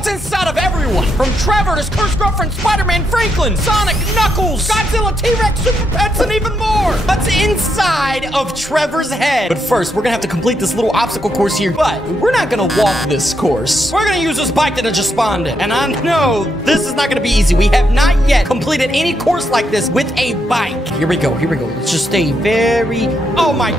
What's inside of everyone? From Trevor to Cursed Girlfriend, Spider-Man, Franklin, Sonic, Knuckles, Godzilla, T-Rex, Super Pets, and even more. That's inside of Trevor's head? But first, we're gonna have to complete this little obstacle course here. But we're not gonna walk this course. We're gonna use this bike that I just spawned in. And I know this is not gonna be easy. We have not yet completed any course like this with a bike. Here we go, here we go. Let's just stay very... Oh my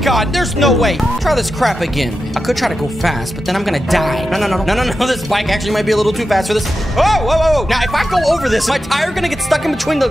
God, there's no way. Try this crap again. I could try to go fast, but then I'm gonna die. No, no, no, no, no, no. This bike actually might be a little too fast for this. Oh, whoa, whoa, whoa. Now, if I go over this, my tire gonna get stuck in between the...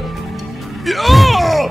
Oh!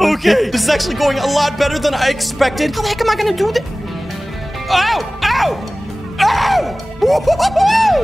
Okay, this is actually going a lot better than I expected. How the heck am I gonna do this? Ow! Ow! Ow!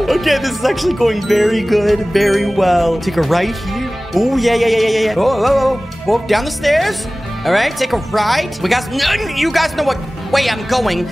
Okay, this is actually going very good, very well. Take a right here. Oh, yeah, yeah, yeah, yeah, yeah. Oh, oh, oh. Walk down the stairs. All right, take a right. We got, you guys know what way I'm going.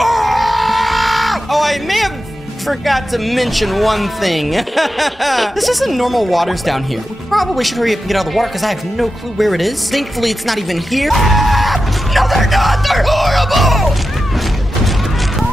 Ah! Oh, I may have forgot to mention one thing. this isn't normal waters down here. We probably should hurry up and get out of the water because I have no clue where it is. Thankfully, it's not even here. Ah! No, they're not. They're horrible.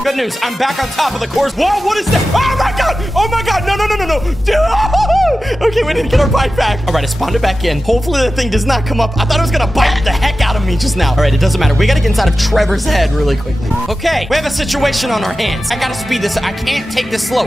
Good news, I'm back on top of the course. Whoa, what is that? Oh my god! Oh my god! No, no, no, no, no! okay, we need to get our bike back. All right, I spawned it back in. Hopefully the thing does not come up. I thought it was gonna bite the heck out of me just now. All right, it doesn't matter. We gotta get inside of Trevor's head really quickly. Okay, we have a situation on our hands. I gotta speed this. I can't take this slow.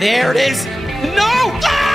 There it is. No! Ah!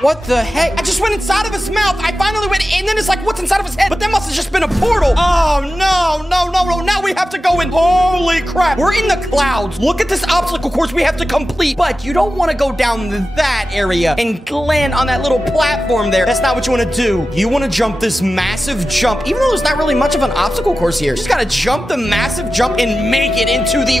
What the heck? I just went inside of his mouth. I finally went in, and then it's like, what's inside of his head? But that must have just been a portal. Oh, no, no, no, no. Now we have to go in. Holy crap. We're in the clouds. Look at this obstacle course we have to complete. But you don't want to go down that area and land on that little platform there. That's not what you want to do. You want to jump this massive jump, even though there's not really much of an obstacle course here. You just got to jump the massive jump and make it into the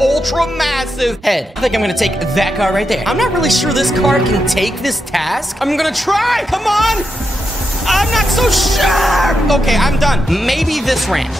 ultra massive head. I think I'm going to take that car right there. I'm not really sure this car can take this task. I'm gonna try. Come on. I'm not so sure. Okay, I'm done. Maybe this ramp.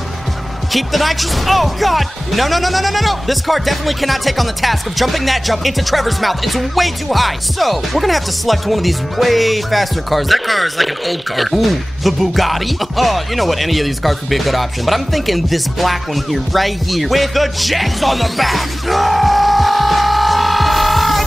Keep the nitrous. Oh, God. No, no, no, no, no, no, no. This car definitely cannot take on the task of jumping that jump into Trevor's mouth. It's way too high. So we're going to have to select one of these way faster cars. That car is like an old car. Ooh, the Bugatti. Oh, you know what? Any of these cars would be a good option. But I'm thinking this black one here, right here, with the jets on the back. Ah!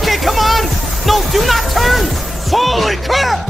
Okay, come on. No, do not turn. Holy crap!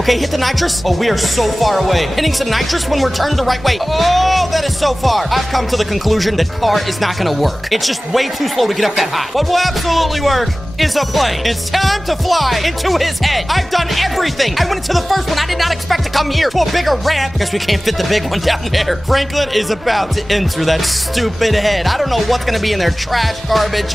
Okay, hit the nitrous. Oh, we are so far away. Hitting some nitrous when we're turned the right way. Oh, that is so far. I've come to the conclusion that car is not gonna work. It's just way too slow to get up that high. What will absolutely work is a plane. It's time to fly into his head. I've done everything. I went into the first one. I did not expect to come here to a bigger ramp. Guess we can't fit the big one down there. Franklin is about to enter that stupid head. I don't know what's gonna be in there. Trash, garbage,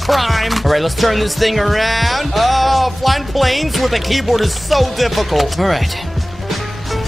crime. All right, let's turn this thing around. Oh, flying planes with a keyboard is so difficult. All right.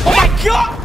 Oh my god!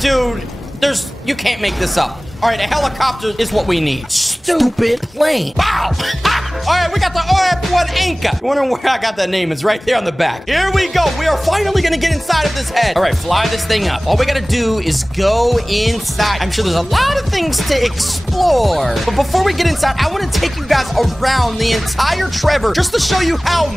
Dude, there's, you can't make this up. All right, a helicopter is what we need. Stupid plane. Wow! All right, we got the RF-1 Anka. You wondering where I got that name? It's right there on the back. Here we go. We are finally gonna get inside of this head. All right, fly this thing up. All we gotta do is go inside. I'm sure there's a lot of things to explore. But before we get inside, I wanna take you guys around the entire Trevor just to show you how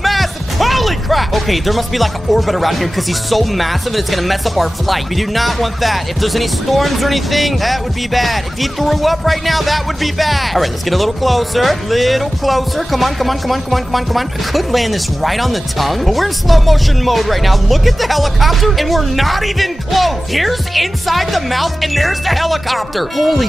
massive Holy crap! Okay, there must be like an orbit around here because he's so massive and it's gonna mess up our flight. We do not want that. If there's any storms or anything, that would be bad. If he threw up right now, that would be bad. All right, let's get a little closer. Little closer. Come on, come on, come on, come on, come on, come on. I could land this right on the tongue, but we're in slow motion mode right now. Look at the helicopter, and we're not even close. Here's inside the mouth, and there's the helicopter. Holy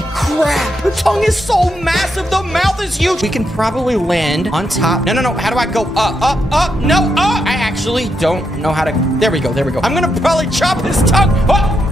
crap! The tongue is so massive. The mouth is huge. We can probably land on top. No, no, no. How do I go up, up, up? No, up. I actually don't know how to. There we go. There we go. I'm gonna probably chop his tongue. Oh.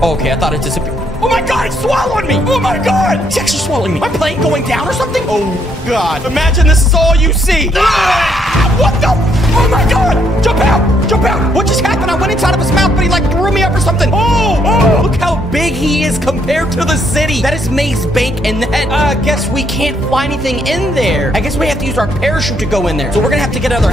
Okay, I thought it disappeared. Oh my god, it's swallowing me! Oh my god! It's actually swallowing me. My plane going down or something? Oh god. Imagine this is all you see. Ah! What the? Oh my god! Jump out! Jump out! What just happened? I went inside of his mouth, but he like threw me up or something. Oh! Oh! Look how big he is compared to the city. That is Maze Bank, and that, uh, guess we can't fly anything in there. I guess we have to use our parachute to go in there. So we're gonna have to get another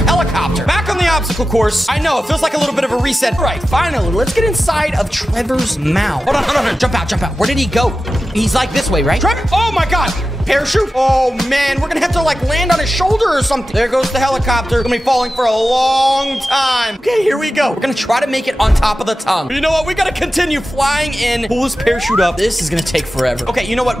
helicopter. Back on the obstacle course. I know, it feels like a little bit of a reset. All right, finally, let's get inside of Trevor's mouth. Hold on, hold on, hold on. Jump out, jump out. Where did he go? He's like this way, right? Trevor! Oh my god! Parachute? Oh, man. We're gonna have to, like, land on his shoulder or something. There goes the helicopter. Gonna be falling for a long time. Okay, here we go. We're gonna try to make it on top of the tongue. You know what? We gotta continue flying in. Pull this parachute up. This is gonna take forever. Okay, you know what?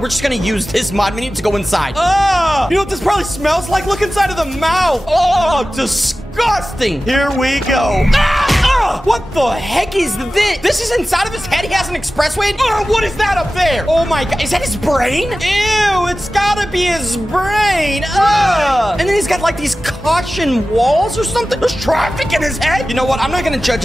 We're just gonna use this mod menu to go inside. Ah! You know what this probably smells like? Look inside of the mouth. Oh, disgusting. Here we go. Ah! Ah! What the heck is this? This is inside of his head. He has an expressway. Oh, what is that up there? Oh my god. Is that his brain? Ew, it's gotta be his brain. Ugh. And then he's got like these caution walls or something. There's traffic in his head. You know what? I'm not gonna judge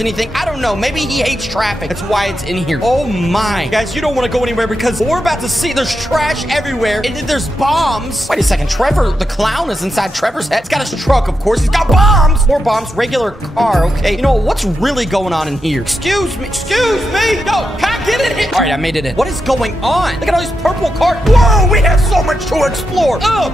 anything. I don't know. Maybe he hates traffic. That's why it's in here. Oh my. Guys, you don't want to go anywhere because we're about to see there's trash everywhere. And then there's bombs. Wait a second. Trevor, the clown is inside Trevor's head. He's got his truck, of course. He's got bombs. More bombs. Regular car. Okay. You know what's really going on in here? Excuse me. Excuse me. No, can't get in here. All right, I made it in. What is going on? Look at all these purple cars. Whoa, we have so much to explore. Oh,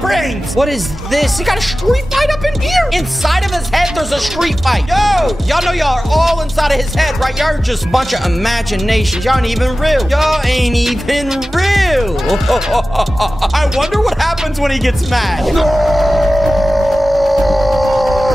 brains. What is this? He got a street fight up in here. Inside of his head, there's a street fight. Yo, y'all know y'all are all inside of his head, right? Y'all are just a bunch of imaginations. Y'all ain't even real. Y'all ain't even real. I wonder what happens when he gets mad.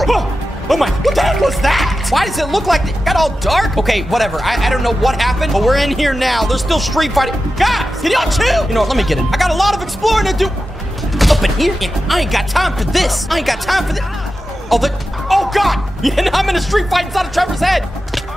Oh, oh my, what the heck was that? Why does it look like it got all dark? Okay, whatever. I, I don't know what happened, but we're in here now. There's still street fighting. Guys, can y'all chill? You know what, let me get in. I got a lot of exploring to do. Up in here, and I ain't got time for this. I ain't got time for this. Oh, the, oh God! I'm in a street fight inside of Trevor's head.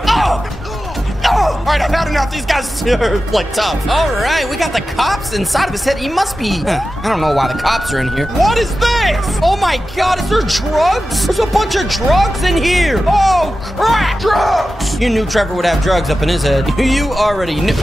Oh! Oh! All right, I've had enough. These guys are like tough. All right, we got the cops inside of his head. He must be. I don't know why the cops are in here. What is this? Oh my God, is there drugs? There's a bunch of drugs in here. Oh crap! Drugs! You knew Trevor would have drugs up in his head. You already knew.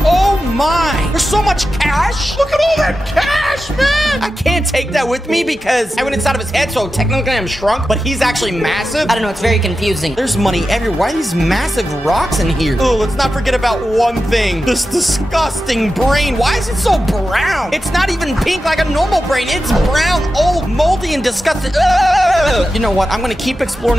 Oh my! There's so much cash! Look at all that cash, man! I can't take that with me because I went inside of his head, so technically I'm shrunk, but he's actually massive. I don't know, it's very confusing. There's money everywhere. Why are these massive rocks in here? Oh, let's not forget about one thing. This disgusting brain. Why is it so brown? It's not even pink like a normal brain. It's brown, old, moldy, and disgusting. Ugh. You know what? I'm gonna keep exploring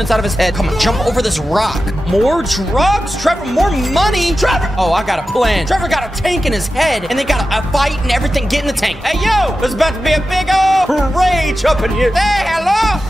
inside of his head. Come on, jump over this rock. More drugs? Trevor, more money? Trevor! Oh, I got a plan. Trevor got a tank in his head, and they got a, a fight and everything. Get in the tank. Hey, yo! There's about to be a big old rage up in here. Hey, hello!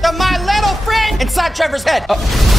The my little friend inside Trevor's head. Uh, oh!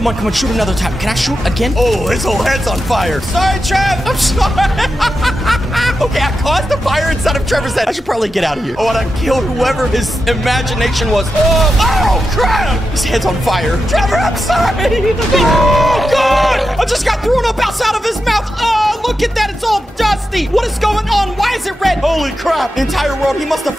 Come on, come on. Shoot another time. Can I shoot again? Oh, his whole head's on fire. Sorry, Trev. I'm sorry. okay, I caused a fire inside of Trevor's head. I should probably get out of here. I want to kill whoever his imagination was. Oh, oh, crap. His head's on fire. Trevor, I'm sorry. Oh, God. I just got thrown up outside of his mouth. Oh, look at that. It's all dusty. What is going on? Why is it red? Holy crap. The entire world. He must have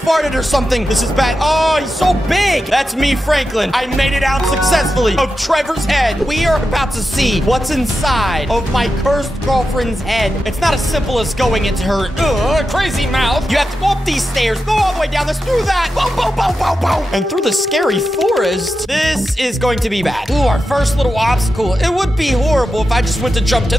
farted or something. This is bad. Oh, he's so big. That's me, Franklin. I made it out successfully of Trevor's head. We are about to see what's inside of my cursed girlfriend's head. It's not as simple as going into her uh, crazy mouth. You have to go up these stairs, go all the way down this, through that, boom, boom, boom, boom, boom, and through the scary forest. This is going to be bad. Ooh, our first little obstacle. It would be horrible if I just went to jump to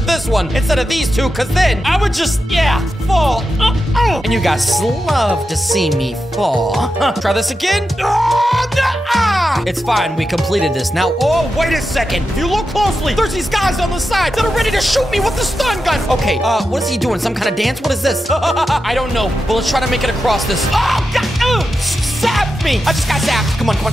this one instead of these two, because then I would just, yeah, fall. Uh, uh. And you guys love to see me fall. Try this again. Oh, ah! It's fine. We completed this. Now, oh, wait a second. If you look closely, there's these guys on the side that are ready to shoot me with the stun gun. Okay, uh, what is he doing? Some kind of dance? What is this? I don't know. But let's try to make it across this. Oh, God. Uh, zapped me. I just got zapped. Come on, come on,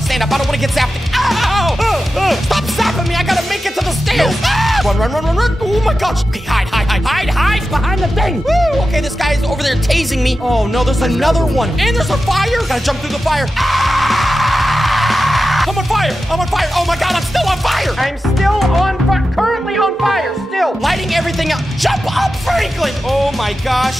stand up. I don't want to get zapped. Ow! Uh, uh, stop zapping me. I gotta make it to the stairs. Ah! Run, run, run, run, run. Oh my gosh. Okay, hide, hide, hide, hide, hide behind the thing. Woo! Okay, this guy is over there tasing me. Oh no, there's another one. And there's a fire. Gotta jump through the fire. Ah! I'm on fire. I'm on fire. Oh my god, I'm still on fire. I'm still on fire. On fire. Still lighting everything up. Jump up, Franklin. Oh my gosh.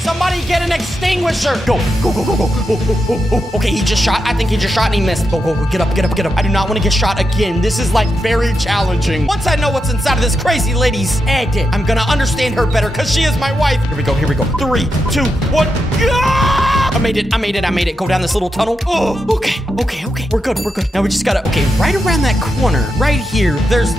Somebody get an extinguisher. Go, go, go, go, go. Oh, oh, oh, oh. Okay, he just shot. I think he just shot and he missed. Go, go, go. Get up, get up, get up. I do not want to get shot again. This is like very challenging. Once I know what's inside of this crazy lady's head, I'm gonna understand her better because she is my wife. Here we go, here we go. Three, two, one. Ah! I made it, I made it, I made it. Go down this little tunnel. Oh, okay, okay, okay. We're good, we're good. Now we just gotta, okay, right around that corner, right here, there's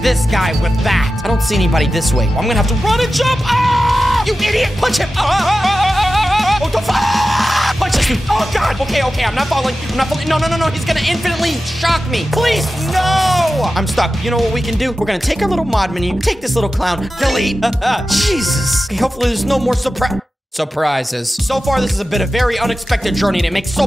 this guy with that. I don't see anybody this way. I'm gonna have to run and jump. Ah! You idiot! Punch him! Ah! ah, ah, ah, oh, don't! Ah! Punch this dude! Oh, God! Okay, okay, I'm not falling. I'm not falling. No, no, no, no. He's gonna infinitely shock me. Please, no! I'm stuck. You know what we can do? We're gonna take our little mod menu, take this little clown, delete. Jesus. Okay, hopefully there's no more surprise. Surprises. So far, this is a very unexpected journey, and it makes so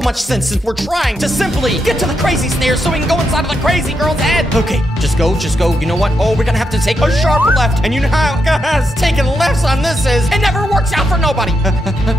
much sense since we're trying to simply get to the crazy snare so we can go inside of the crazy girl's head. Okay, just go, just go. You know what? Oh, we're gonna have to take a sharp left, and you know how, guys, taking lefts on this is, it never works out for nobody.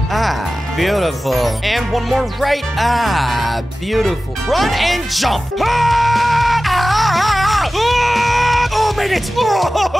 ah, beautiful. And one more right. Ah, beautiful. Run and jump. Ah! Ah! Ah! Oh, made it.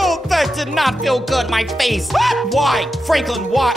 Oh, that did not feel good. My face. Why? Franklin, why?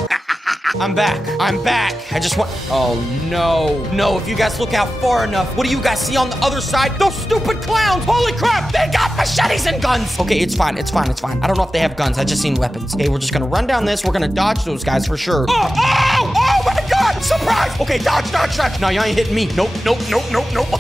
I'm back. I'm back. I just want. Oh no. No, if you guys look out far enough, what do you guys see on the other side? Those stupid clowns. Holy crap. They got machetes and guns. Okay, it's fine. It's fine. It's fine. I don't know if they have guns. I just seen weapons. Okay, we're just gonna run down this. We're gonna dodge those guys for sure. Oh, oh, oh my god. Surprise. Okay, dodge, dodge, dodge. No, y'all ain't hitting me. Nope, nope, nope, nope, nope.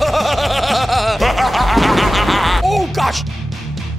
oh gosh.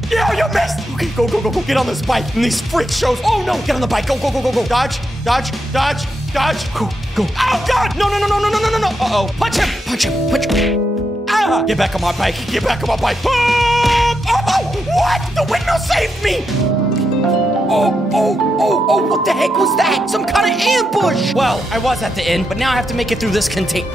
Yeah, you missed! Okay, go, go, go, go, get on this bike. And these freak shows. Oh no, get on the bike. Go, go, go, go, go. Dodge, dodge, dodge, dodge. Go, go. Oh god! No, no, no, no, no, no, no, no, no. Uh-oh. Punch him! Punch him! Punch him! Ah! Get back on my bike. Get back on my bike. Ah! Oh, what? The windmill saved me! Oh, oh, oh, oh, what the heck was that? Some kind of ambush! Well, I was at the end, but now I have to make it through this contain-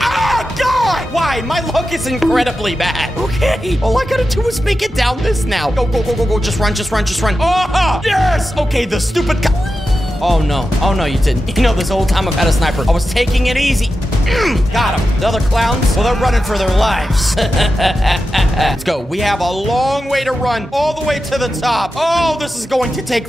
Ah, God! Why? My luck is incredibly bad. Okay, all I gotta do is make it down this now. Go, go, go, go, go, just run, just run, just run. Oh, yes! Okay, the stupid guy- Oh no, oh no, you didn't. You know, this whole time I've had a sniper. I was taking it easy. Got him. The other clowns, well, they're running for their lives. Let's go. We have a long way to run, all the way to the top. Oh, this is going to take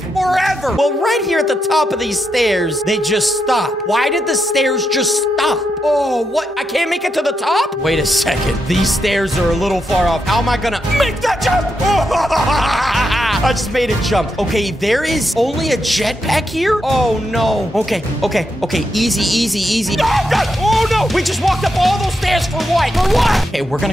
forever. Well, right here at the top of these stairs, they just stop. Why did the stairs just stop? Oh, what? I can't make it to the top? Wait a second. These stairs are a little far off. How am I gonna make that jump? I just made a jump. Okay, there is only a jetpack here? Oh, no. Okay, okay, okay. Easy, easy, easy. Oh, God! Oh, no! We just walked up all those stairs for what? For what? Okay, we're gonna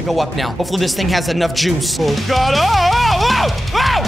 go up now. Hopefully this thing has enough juice. Oh, God. Oh, oh.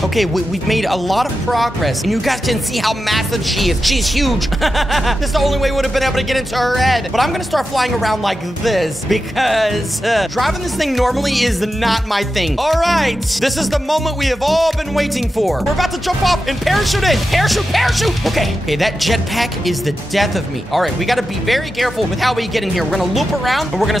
Okay, we, we've made a lot of progress, and you guys can see how massive she is. She's huge. this is the only way we would have been able to get into her head. But I'm gonna start flying around like this because uh, driving this thing normally is not my thing. All right, this is the moment we have all been waiting for. We're about to jump off and parachute in. Parachute, parachute. Okay, okay, that jetpack is the death of me. All right, we gotta be very careful with how we get in here. We're gonna loop around and we're gonna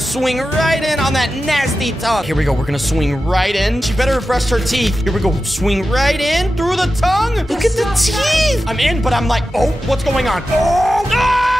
swing right in on that nasty tongue. Here we go, we're gonna swing right in. She better have brushed her teeth. Here we go, swing right in through the tongue. Look at the teeth. I'm in, but I'm like, oh, what's going on? Oh, ah!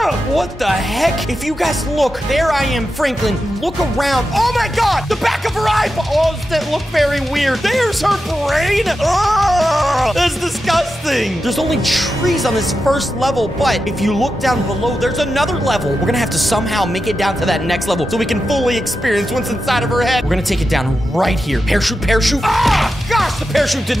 Ah! What the heck? If you guys look, there I am, Franklin. Look around. Oh my god! The back of her eyeball. Oh, that look very weird? There's her brain. Oh, that's disgusting. There's only trees on this first level, but if you look down below, there's another level. We're gonna have to somehow make it down to that next level so we can fully experience what's inside of her head. We're gonna take it down right here. Parachute, parachute. Ah! Gosh, the parachute did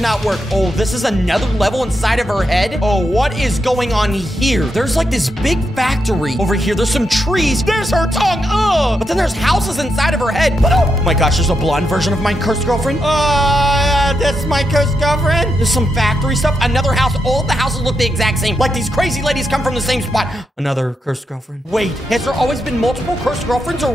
not work. Oh, this is another level inside of her head. Oh, what is going on here? There's like this big factory over here. There's some trees. There's her tongue. Ugh. But then there's houses inside of her head. But oh my gosh, there's a blonde version of my cursed girlfriend. Uh, that's my cursed girlfriend. There's some factory stuff. Another house. All the houses look the exact same. Like these crazy ladies come from the same spot. Another cursed girlfriend. Wait, has there always been multiple cursed girlfriends or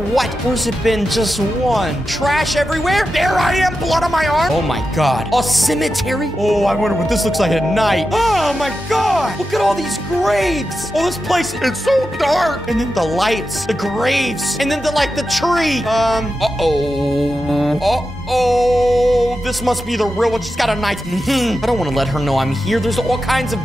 what? Or has it been just one? Trash everywhere. There I am, blood on my arm. Oh my god. A cemetery? Oh, I wonder what this looks like at night. Oh my god. Look at all these graves. Oh, this place is so dark. And then the lights, the graves, and then the like the tree. Um, uh-oh. Uh-oh. This must be the real one. She's got a knife. Mhm. I don't want to let her know I'm here. There's all kinds of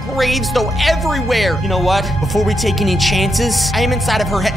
graves, though, everywhere. You know what? Before we take any chances, I am inside of her head.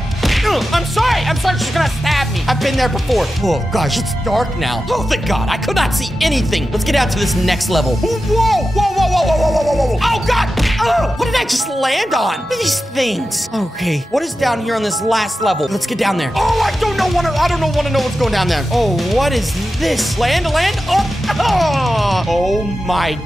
I'm sorry. I'm sorry. She's gonna stab me. I've been there before. Oh, gosh. It's dark now. Oh, thank God. I could not see anything. Let's get out to this next level. Whoa, whoa, whoa, whoa, whoa, whoa, whoa, whoa, whoa. Oh, God. Ugh, what did I just land on? These things? Okay. What is down here on this last level? Let's get down there. Oh, I don't know. Want to? I don't know. Want to know what's going down there? Oh, what is this? Land, land. Oh, oh, oh my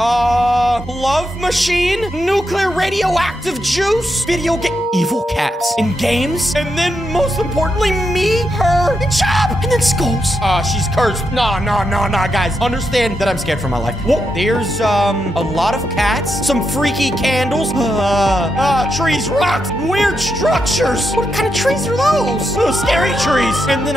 uh, love machine, nuclear radioactive juice, video game, evil cats in games, and then most importantly, me, her, and Chop, and then skulls. Uh, she's cursed. Nah, nah, nah, nah, guys. Understand that I'm scared for my life. Whoa, there's um a lot of cats, some freaky candles, uh, uh, trees, rocks, weird structures. What kind of trees are those? Oh, scary trees. And then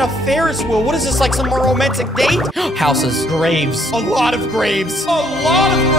a Ferris wheel. What is this? Like some romantic date? Houses, graves, a lot of graves, a lot of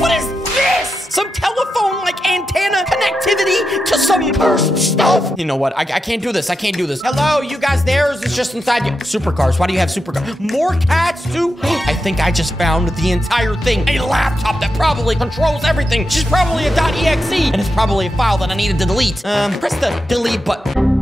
What is this? some telephone like antenna connectivity to some cursed stuff. You know what? I, I can't do this. I can't do this. Hello, you guys there? Is this just inside you? Supercars. Why do you have supercars? More cats too? I think I just found the entire thing. A laptop that probably controls everything. She's probably a .exe, and it's probably a file that I needed to delete. Um, press the delete button.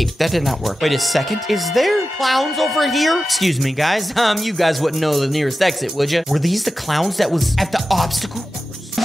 Okay, that did not work. Wait a second. Is there clowns over here? Excuse me, guys. Um, you guys wouldn't know the nearest exit, would you? Were these the clowns that was at the obstacle course?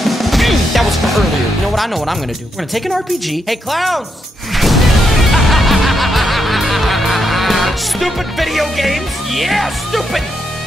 That was from earlier. You know what? I know what I'm gonna do. We're gonna take an RPG. Hey, clowns! stupid video games. Yeah, stupid.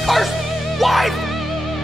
Curse. Why?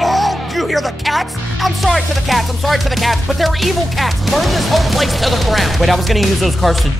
Oh, do you hear the cats? I'm sorry to the cats. I'm sorry to the cats, but they're evil cats. Burn this whole place to the ground. Wait, I was gonna use those cars to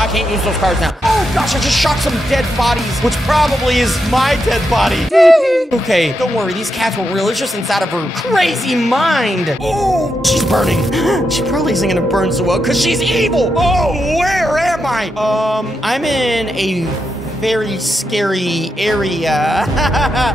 I can't use those cars now. Oh gosh, I just shot some dead bodies, which probably is my dead body. okay, don't worry. These cats were really just inside of her crazy mind. Oh, she's burning. she probably isn't gonna burn so well because she's evil. Oh, where am I? Um, I'm in a very scary area.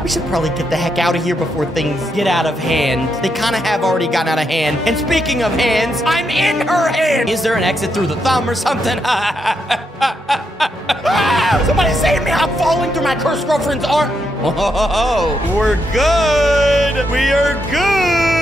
we should probably get the heck out of here before things get out of hand. They kind of have already gotten out of hand. And speaking of hands, I'm in her hand. Is there an exit through the thumb or something? Ah, somebody save me! I'm falling through my cursed girlfriend's arm. Oh, we're good. We are good.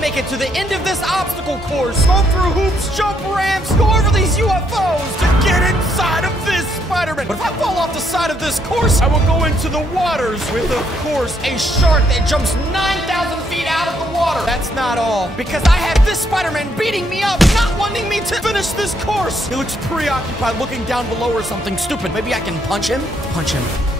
Make it to the end of this obstacle course. Go through hoops, jump ramps, go over these UFOs to get inside of this Spider-Man. But if I fall off the side of this course, I will go into the waters with, of course, a shark that jumps 9,000 feet out of the water. That's not all. Because I have this Spider-Man beating me up, not wanting me to finish this course. He looks preoccupied looking down below or something stupid. Maybe I can punch him? Punch him.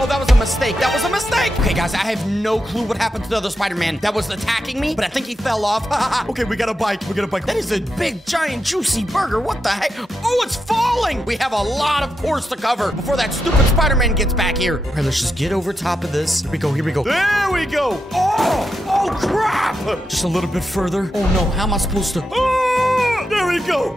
Oh, that was a mistake. That was a mistake. Okay, guys, I have no clue what happened to the other Spider-Man that was attacking me, but I think he fell off. okay, we got a bike. We got a bike. That is a big, giant, juicy burger. What the heck? Oh, it's falling. We have a lot of course to cover before that stupid Spider-Man gets back here. All right, let's just get over top of this. Here we go. Here we go. There we go. Oh, oh, crap. Just a little bit further. Oh, no. How am I supposed to? Oh, there we go.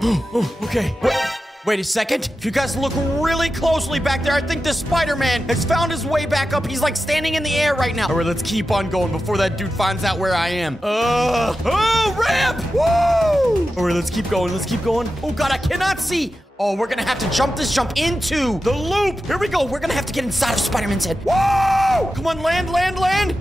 Oh, okay. What? Wait a second. If you guys look really closely back there, I think this Spider-Man has found his way back up. He's like standing in the air right now. All right, let's keep on going before that dude finds out where I am. Uh, oh, ramp! Woo! All right, let's keep going. Let's keep going. Oh, God, I cannot see. Oh, we're gonna have to jump this jump into the loop. Here we go. We're gonna have to get inside of Spider-Man's head. Whoa! Come on, land, land, land.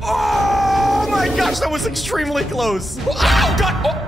Oh, my gosh, that was extremely close. Oh, God. Oh.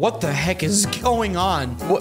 What the heck is going on? What?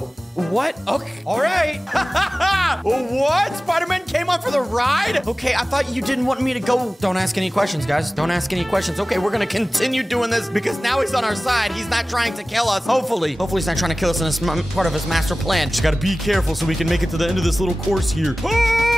What? Okay. All right. what? Spider-Man came on for the ride? Okay, I thought you didn't want me to go. Don't ask any questions, guys. Don't ask any questions. Okay, we're gonna continue doing this because now he's on our side. He's not trying to kill us. Hopefully. Hopefully he's not trying to kill us in this part of his master plan. Just gotta be careful so we can make it to the end of this little course here.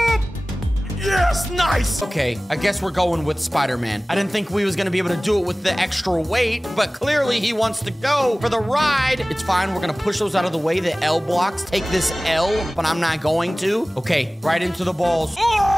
Yes, nice. Okay, I guess we're going with Spider-Man. I didn't think we was gonna be able to do it with the extra weight, but clearly he wants to go for the ride. It's fine, we're gonna push those out of the way, the L blocks. Take this L, but I'm not going to. Okay, right into the balls. Oh!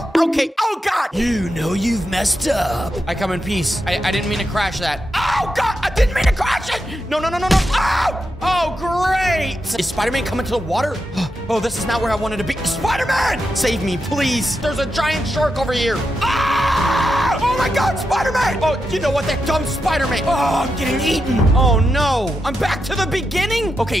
Okay, oh God! You know you've messed up. I come in peace. I, I didn't mean to crash that. Oh God, I didn't mean to crash it! No, no, no, no, no, oh! Oh, great! Is Spider-Man coming to the water? Oh, this is not where I wanted to be. Spider-Man! Save me, please. There's a giant shark over here. Ah! Oh my God, Spider-Man! Oh, you know what? That dumb Spider-Man. Oh, I'm getting eaten. Oh no, I'm back to the beginning? Okay,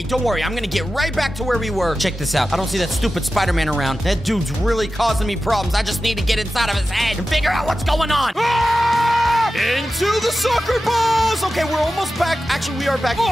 don't worry. I'm gonna get right back to where we were. Check this out. I don't see that stupid Spider-Man around. That dude's really causing me problems. I just need to get inside of his head and figure out what's going on. Ah! Into the soccer balls! Okay, we're almost back. Actually, we are back.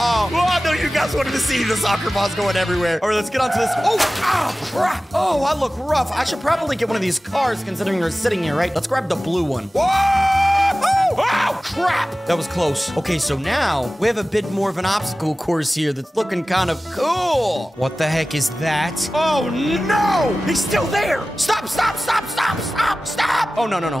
Oh, I know you guys wanted to see the soccer balls going everywhere. All right, let's get onto this. Oh, oh, crap. Oh, I look rough. I should probably get one of these cars considering we're sitting here, right? Let's grab the blue one. Whoa! Oh, crap! That was close. Okay, so now we have a bit more of an obstacle course here that's looking kind of cool. What the heck is that? Oh, no! He's still there! Stop, stop, stop, stop, stop, stop! Oh, no, no, no.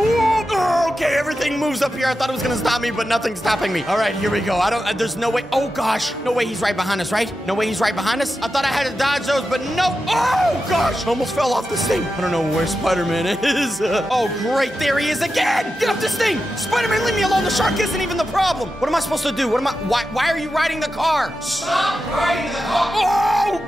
Ooh, okay, everything moves up here. I thought it was gonna stop me, but nothing's stopping me. All right, here we go. I don't, uh, there's no way. Oh, gosh. No way he's right behind us, right? No way he's right behind us? I thought I had to dodge those, but no. Oh, gosh! I almost fell off this thing. I don't know where Spider-Man is. oh, great. There he is again! Get up this thing! Spider-Man, leave me alone. The shark isn't even the problem. What am I supposed to do? What am I? Why? Why are you riding the car? Stop riding the car. Oh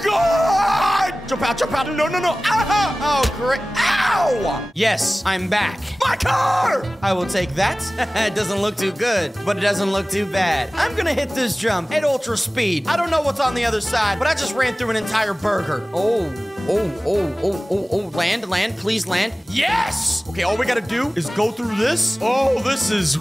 God! jump out, jump out. No, no, no. Ah! Oh, great. Ow! Yes, I'm back. My car! I will take that. it doesn't look too good, but it doesn't look too bad. I'm gonna hit this jump at ultra speed. I don't know what's on the other side, but I just ran through an entire burger. Oh, oh, oh, oh, oh, oh. Land, land, please land. Yes! Okay, all we gotta do is go through this. Oh, this is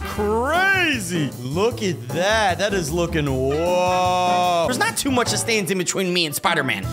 crazy. Look at that. That is looking whoa. There's not too much that stands in between me and Spider-Man.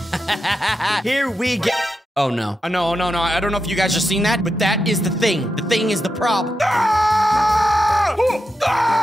Here we go. Oh no. Oh, no, no, no. I don't know if you guys just seen that, but that is the thing. The thing is the problem. Ah! Oh, oh,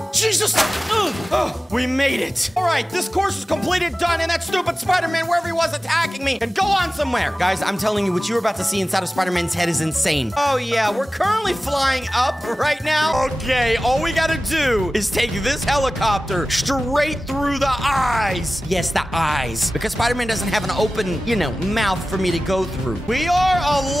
Jesus! Ugh. Oh, we made it. All right, this course is completed, done, and that stupid Spider-Man, wherever he was attacking me, and go on somewhere. Guys, I'm telling you, what you're about to see inside of Spider-Man's head is insane. Oh yeah, we're currently flying up right now. Okay, all we gotta do is take this helicopter straight through the eyes. Yes, the eyes. Because Spider-Man doesn't have an open, you know, mouth for me to go through. We are a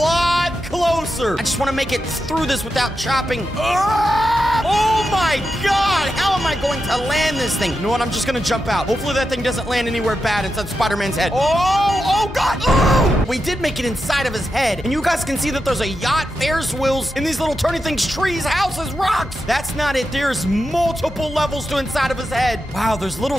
lot closer. I just want to make it through this without chopping. Ah! Oh my god! How am I going to land this thing? You know what? I'm just gonna jump out. Hopefully that thing doesn't land anywhere bad inside Spider-Man's head. Oh! Oh god! Oh! We did make it inside of his head. And you guys can see that there's a yacht, Ferris wheels, and these little turning things, trees, houses, rocks. That's not it. There's multiple levels to inside of his head. Wow, there's little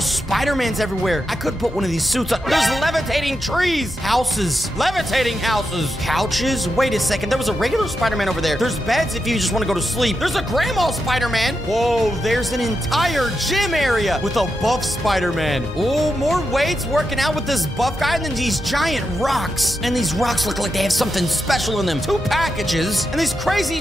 Spider-Mans everywhere. I could put one of these suits on. There's levitating trees, houses, levitating houses, couches. Wait a second. There was a regular Spider-Man over there. There's beds if you just want to go to sleep. There's a grandma Spider-Man. Whoa, there's an entire gym area with a buff Spider-Man. Oh, more weights working out with this buff guy then these giant rocks. And these rocks look like they have something special in them. Two packages and these crazy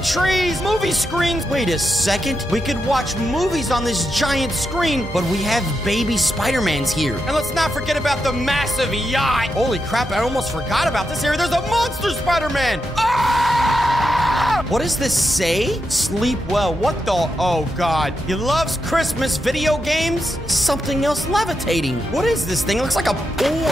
trees, movie screens. Wait a second. We could watch movies on this giant screen, but we have baby Spider-Mans here. And let's not forget about the massive yacht. Holy crap, I almost forgot about this area. There's a monster Spider-Man. Ah! What does this say? Sleep well. What the? Oh, God. He loves Christmas video games? Something else levitating. What is this thing? It looks like a pool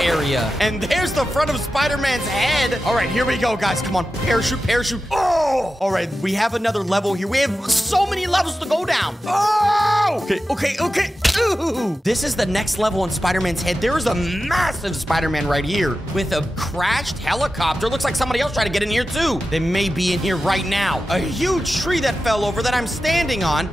area. And there's the front of Spider-Man's head. All right, here we go, guys. Come on. Parachute, parachute. Oh! All right, we have another level here. We have so many levels to go down. Oh! Okay, okay, okay. Ooh. This is the next level in Spider-Man's head. There is a massive Spider-Man right here with a crashed helicopter. Looks like somebody else tried to get in here too. They may be in here right now. A huge tree that fell over that I'm standing on.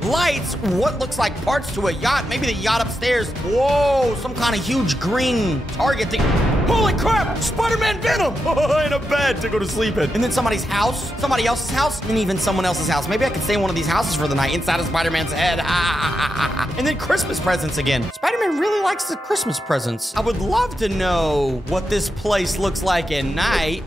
Lights, what looks like parts to a yacht. Maybe the yacht upstairs. Whoa, some kind of huge green target thing. Holy crap! Spider-Man Venom! Oh, in a bed to go to sleep in. And then somebody's house, somebody else's house, and even someone else's house. Maybe I could stay in one of these houses for the night inside of Spider-Man's head. and then Christmas presents again. Spider-Man really likes the Christmas presents. I would love to know what this place looks like at night.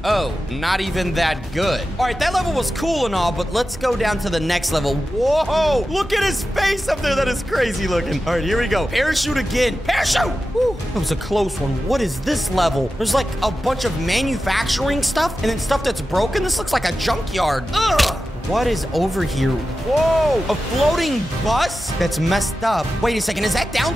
Oh, not even that good. All right, that level was cool and all, but let's go down to the next level. Whoa, look at his face up there. That is crazy looking. All right, here we go. Parachute again. Parachute! Whew, that was a close one. What is this level? There's like a bunch of manufacturing stuff and then stuff that's broken. This looks like a junkyard. Ugh! What is over here? Whoa! A floating bus that's messed up. Wait a second, is that down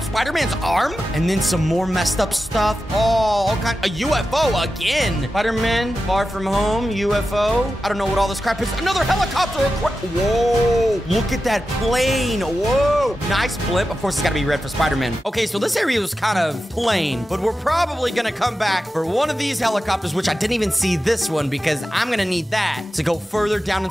Spider-Man's arm? And then some more messed up stuff. Oh, all kind a UFO again. Spider-Man, far from home, UFO. I don't know what all this crap is. Another helicopter. Whoa! Look at that plane. Whoa! Nice blimp. Of course, it's gotta be red for Spider-Man. Okay, so this area was kind of plain, but we're probably gonna come back for one of these helicopters, which I didn't even see this one because I'm gonna need that to go further down in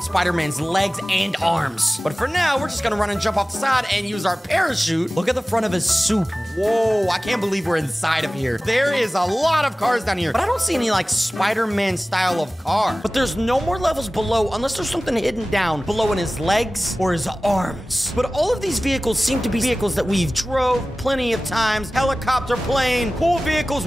Spider-Man's legs and arms. But for now, we're just gonna run and jump off the side and use our parachute. Look at the front of his suit. Whoa, I can't believe we're inside of here. There is a lot of cars down here, but I don't see any like Spider-Man style of car. But there's no more levels below unless there's something hidden down below in his legs or his arms. But all of these vehicles seem to be vehicles that we've drove plenty of times. Helicopter, plane, cool vehicles.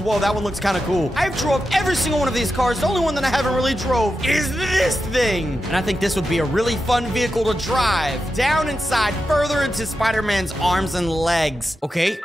Whoa, that one looks kind of cool. I've drove every single one of these cars. The only one that I haven't really drove is this thing. And I think this would be a really fun vehicle to drive down inside further into Spider-Man's arms and legs. Okay,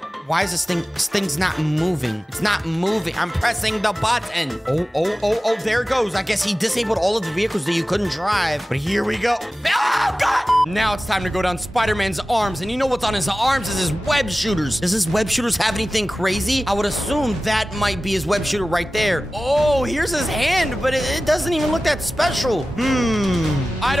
why is this thing, this thing's not moving? It's not moving. I'm pressing the button. Oh, oh, oh, oh, there it goes. I guess he disabled all of the vehicles that you couldn't drive. But here we go. Oh, God! Now it's time to go down Spider-Man's arms. And you know what's on his arms is his web shooters. Does his web shooters have anything crazy? I would assume that might be his web shooter right there. Oh, here's his hand, but it, it doesn't even look that special. Hmm. I don't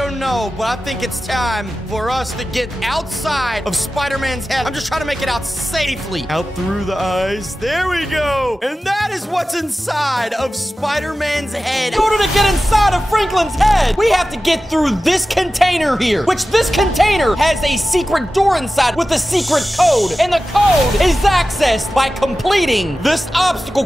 know, but I think it's time for us to get outside of Spider-Man's head. I'm just trying to make it out safely. Out through the eyes. There we go. And that is what's inside of Spider-Man's head. In order to get inside of Franklin's head, we have to get through this container here, which this container has a secret door inside with a secret code. And the code is accessed by completing this obstacle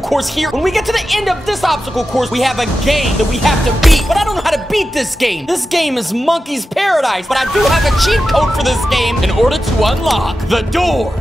course here. When we get to the end of this obstacle course, we have a game that we have to beat. But I don't know how to beat this game. This game is Monkey's Paradise, but I do have a cheat code for this game in order to unlock the door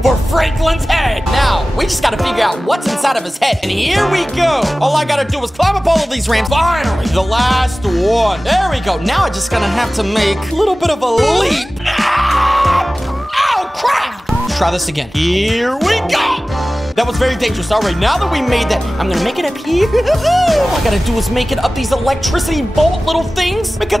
for Franklin's head. Now, we just gotta figure out what's inside of his head. And here we go. All I gotta do is climb up all of these ramps. Finally, the last one. There we go. Now I just gonna have to make a little bit of a leap. Ah! Oh, crap! Try this again. Here we go. That was very dangerous. All right, now that we made that, I'm gonna make it up here. All I gotta do is make it up these electricity bolt little things. Make it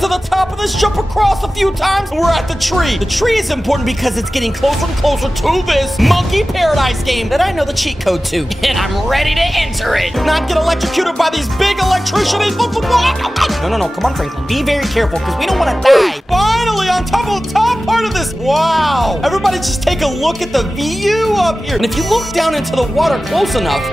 to the top of this, jump across a few times, and we're at the tree. The tree is important because it's getting closer and closer to this Monkey Paradise game that I know the cheat code to. And I'm ready to enter it. Do not get electrocuted by these big electricities. No, no, no, come on, Franklin. Be very careful because we don't want to die. Finally, on top of the top part of this. Wow. Everybody just take a look at the view up here. And if you look down into the water close enough,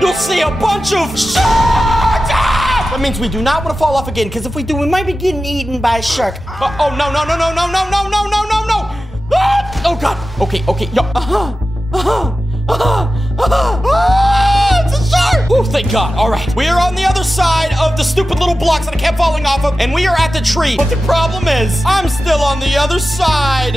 you'll see a bunch of sharks. Ah! That means we do not want to fall off again, because if we do, we might be getting eaten by a shark. Uh, oh, no, no, no, no, no, no, no, no, no, no, no. Ah! Oh, God. Okay, okay. Yo, uh-huh. Uh-huh. Uh-huh. Uh-huh. Ah, it's a shark. Oh, thank God. All right. We are on the other side of the stupid little blocks that I kept falling off of, and we are at the tree. But the problem is, I'm still on the other side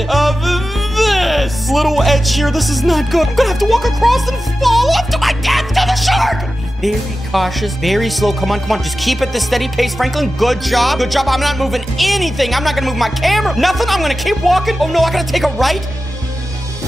of this little edge here. This is not good. I'm gonna have to walk across and fall off to my death to the shark. Very cautious, very slow. Come on, come on. Just keep at the steady pace, Franklin. Good job. Good job. I'm not moving anything. I'm not gonna move my camera. Nothing. I'm gonna keep walking. Oh no, I gotta take a right.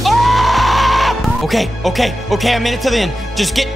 Ah! Okay, okay, okay. I made it to the end. Just get.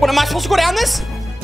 What am I supposed to go down this?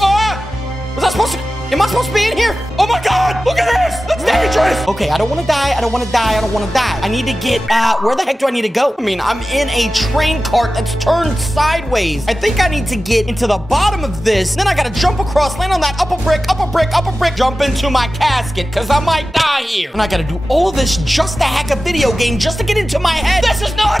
Ah! Was I supposed to? Am I supposed to be in here? Oh my God! Look at this! That's dangerous! Okay, I don't want to die. I don't want to die. I don't want to die. I need to get, uh, where the heck do I need to go? I mean, I'm in a train cart that's turned sideways. I think I need to get into the bottom of this. Then I gotta jump across, land on that upper brick, upper brick, upper brick, jump into my casket, because I might die here. And I gotta do all of this just to hack a video game, just to get into my head. This is not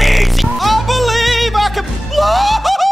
easy! I believe I can...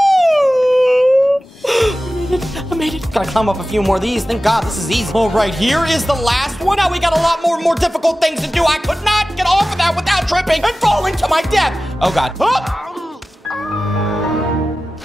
I made it. Gotta climb up a few more of these. Thank God this is easy. All right, here is the last one. Now we got a lot more more difficult things to do. I could not get off of that without tripping and falling to my death. Oh God. Oh!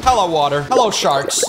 Hello, water. Hello, sharks.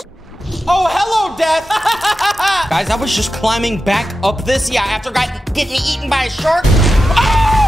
Oh, hello, death. Guys, I was just climbing back up this. Yeah, after got, getting eaten by a shark. Oh!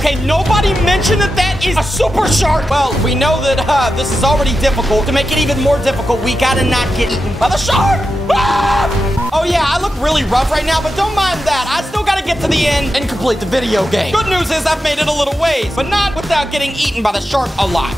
Okay, nobody mentioned that that is a super shark. Well, we know that uh, this is already difficult. To make it even more difficult, we gotta not get eaten by the shark. Ah! Oh yeah, I look really rough right now, but don't mind that. I still gotta get to the end and complete the video game. Good news is I've made it a little ways, but not without getting eaten by the shark a lot.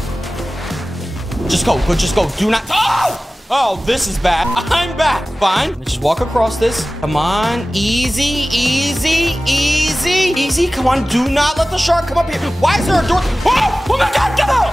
Just go, go, just go. Do not. Oh! Oh, this is bad. I'm back. Fine. Let's just walk across this. Come on. Easy, easy, easy, easy. Come on. Do not let the shark come up here. Why is there a door? Oh, oh my God, get out!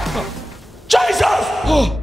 Jesus! Oh.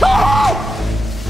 oh!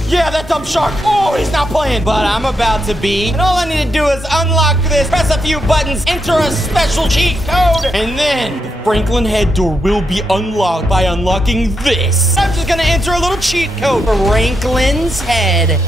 Yeah, that dumb shark. Oh, he's not playing. But I'm about to be. And all I need to do is unlock this, press a few buttons, enter a special cheat code, and then the Franklin head door will be unlocked by unlocking this. I'm just gonna enter a little cheat code. Franklin's head.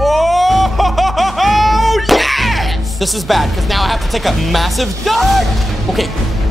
oh, yes! This is bad, because now I have to take a massive dive. Okay,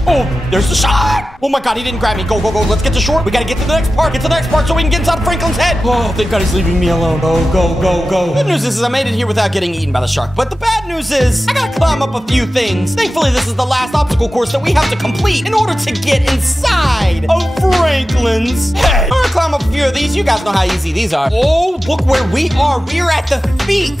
Oh, there's the shot! Oh my god, he didn't grab me. Go, go, go. Let's get to shore. We gotta get to the next part. Get to the next part so we can get inside Franklin's head. Oh, thank god he's leaving me alone. Go, go, go, go. Good news is I made it here without getting eaten by the shark. But the bad news is I gotta climb up a few things. Thankfully, this is the last obstacle course that we have to complete in order to get inside of Franklin's head. I'm gonna climb up a few of these. You guys know how easy these are. Oh, look where we are. We're at the feet.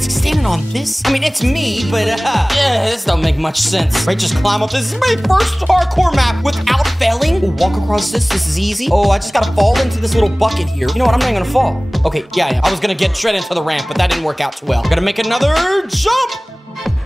Standing on this? I mean, it's me, but uh, yeah, this don't make much sense. Right, just climb up. This is my first parkour map without failing. We'll walk across this. This is easy. Oh, I just gotta fall into this little bucket here. You know what? I'm not even gonna fall. Okay, yeah, yeah. I was gonna get straight into the ramp, but that didn't work out too well. Gotta make another jump.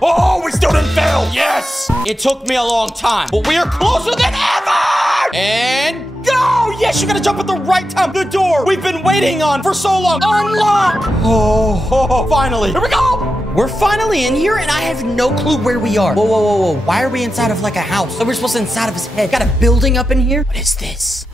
Oh, we still didn't fail. Yes. It took me a long time, but we are closer than ever. And go. Yes, you gotta jump at the right time. The door we've been waiting on for so long. Unlock. Oh, oh, oh finally. Here we go. We're finally in here, and I have no clue where we are. Whoa, whoa, whoa, whoa. Why are we inside of like a house? Oh, we're supposed to inside of his head. Got a building up in here? What is this?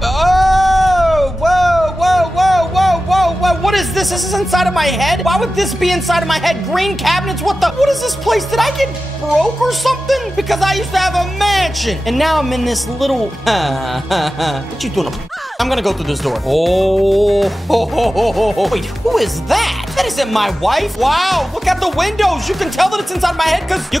Oh! Whoa, whoa, whoa, whoa, whoa, whoa. What is this? This is inside of my head? Why would this be inside of my head? Green cabinets? What the? What is this place? Did I get broke or something? Because I used to have a mansion. And now I'm in this little... what you doing? I'm gonna go through this door. Oh, ho, ho, ho. wait, who is that? That isn't my wife. Wow, look at the windows. You can tell that it's inside my head because you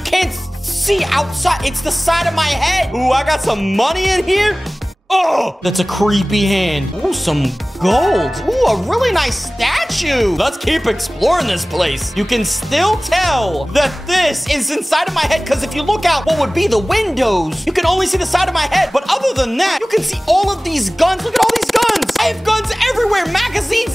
can't see outside. It's the side of my head. Ooh, I got some money in here. Oh, that's a creepy hand. Ooh, some gold. Ooh, a really nice statue. Let's keep exploring this place. You can still tell that this is inside of my head because if you look out what would be the windows, you can only see the side of my head. But other than that, you can see all of these guns. Look at all these guns. I have guns everywhere, magazines,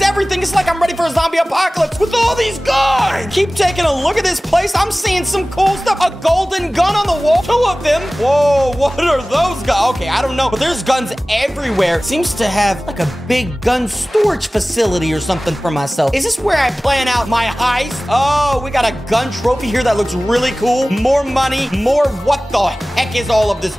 everything. It's like I'm ready for a zombie apocalypse with all these guns. Keep taking a look at this place. I'm seeing some cool stuff. A golden gun on the wall. Two of them. Whoa, what are those guns? Okay, I don't know, but there's guns everywhere. Seems to have like a big gun storage facility or something for myself. Is this where I plan out my heist? Oh, we got a gun trophy here that looks really cool. More money, more what the heck is all of this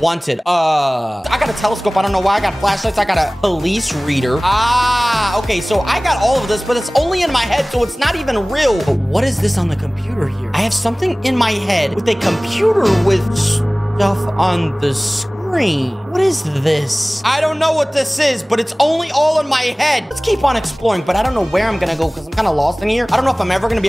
wanted? Uh, I got a telescope. I don't know why I got flashlights. I got a police reader. Ah, okay, so I got all of this, but it's only in my head, so it's not even real. But what is this on the computer here? I have something in my head with a computer with stuff on the screen. What is this? I don't know what this is, but it's only all in my head. Let's keep on exploring, but I don't know where I'm gonna go because I'm kind of lost in here. I don't know if I'm ever gonna be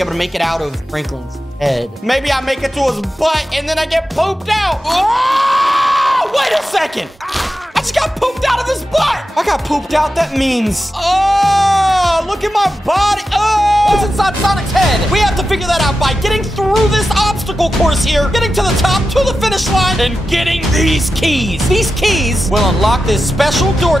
able to make it out of Franklin's head. Maybe I make it to his butt and then I get pooped out. Oh! Wait a second. I just got pooped out of his butt. I got pooped out. That means, oh, look at my body. Oh, what's inside Sonic's head? We have to figure that out by getting through this obstacle course here, getting to the top, to the finish line, and getting these keys. These keys will unlock this special door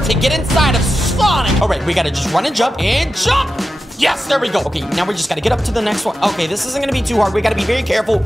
to get inside of Sonic. All right, we gotta just run and jump and jump. Yes, there we go. Okay, now we just gotta get up to the next one. Okay, this isn't gonna be too hard. We gotta be very careful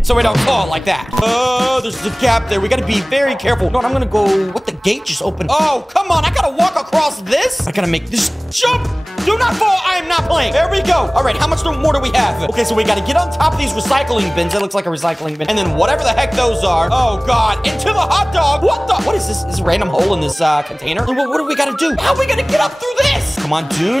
so we don't fall like that. Oh, there's a gap there. We gotta be very careful. No, I'm gonna go. What the gate just opened? Oh, come on. I gotta walk across this. I gotta make this jump. Do not fall. I am not playing. There we go. All right, how much more do we have? Okay, so we gotta get on top of these recycling bins. That looks like a recycling bin. And then whatever the heck those are. Oh, God. Into the hot dog. What the? What is this? This random hole in this uh, container? What, what do we gotta do? How are we gonna get up through this? Come on, do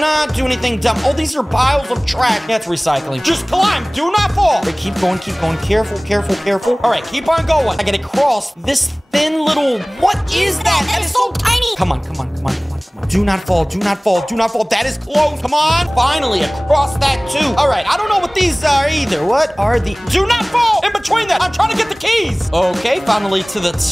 not do anything dumb. Oh, these are piles of trash. That's recycling. Just climb. Do not fall. Okay, keep going, keep going. Careful, careful, careful. All right, keep on going. I gotta cross this thin little... What is that? That is so tiny. Come on, come on, come on, Do not fall, do not fall, do not fall. That is close. Come on. Finally, across that too. All right, I don't know what these are either. What are the... Do not fall in between that. I'm trying to get the keys. Okay, finally to the...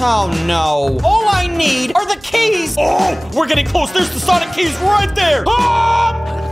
Oh, no. All I need are the keys. Oh, we're getting close. There's the Sonic keys right there. Ah!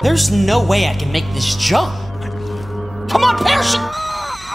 There's no way I can make this jump. Come on, parachute!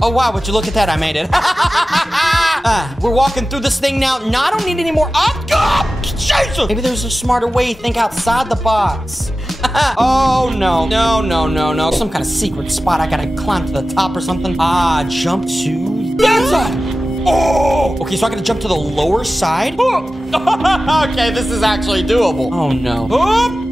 Oh, wow, would you look at that? I made it. uh, we're walking through this thing now. No, I don't need any more. Oh, Jesus! Maybe there's a smarter way. Think outside the box. oh, no. No, no, no, no. Some kind of secret spot. I gotta climb to the top or something. Ah, jump to that side. Oh! Okay, so I gotta jump to the lower side? okay, this is actually doable. Oh, no. Oh!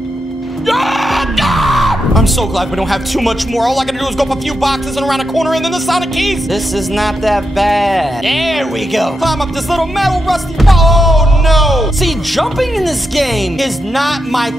I'm so glad we don't have too much more. All I gotta do is go up a few boxes and around a corner and then the Sonic keys. This is not that bad. There we go. Climb up this little metal rusty Oh, no. See, jumping in this game is not my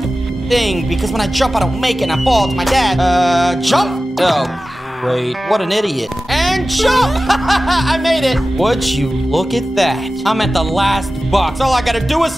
thing because when I jump, I don't make it and I fall to my dad. Uh, jump. Oh, great. What an idiot. And jump. I made it. Would you look at that? I'm at the last box. All I gotta do is...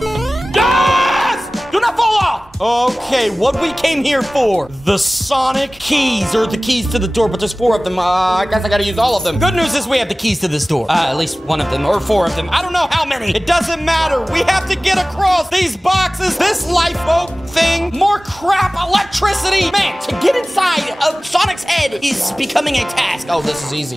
Yes! Do not fall off! Okay, what we came here for? The Sonic keys, or the keys to the door, but there's four of them. Uh, I guess I gotta use all of them. Good news is we have the keys to this door. Uh, at least one of them, or four of them. I don't know how many. It doesn't matter. We have to get across these boxes, this lifeboat thing, more crap, electricity. Man, to get inside of Sonic's head is becoming a task. Oh, this is easy.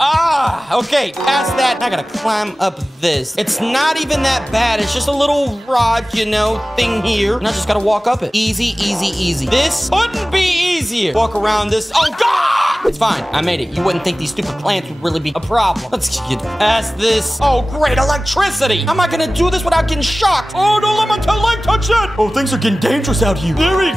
Ah, okay, past that, I gotta climb up this. It's not even that bad. It's just a little rod, you know, thing here. And I just gotta walk up it. Easy, easy, easy. Easy. This couldn't be easier. Walk around this. Oh, God! It's fine. I made it. You wouldn't think these stupid plants would really be a problem. Let's get past this. Oh, great. Electricity. How am I going to do this without getting shocked? Oh, don't let my leg touch it. Oh, things are getting dangerous out here. There we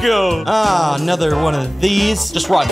go. Ah, another one of these. Just run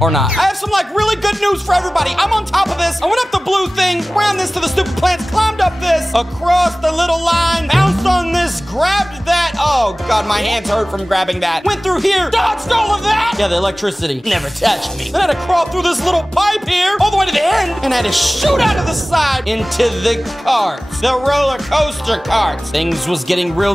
or not. I have some like really good news for everybody. I'm on top of this. I went up the blue thing, ran this to the stupid plants, climbed up this, across the little line, bounced on this, grabbed that. Oh God, my hands hurt from grabbing that. Went through here, dodged all of that. Yeah, the electricity never touched me. Then I had to crawl through this little pipe here, all the way to the end, and I had to shoot out of the side into the carts, the roller coaster carts. Things was getting real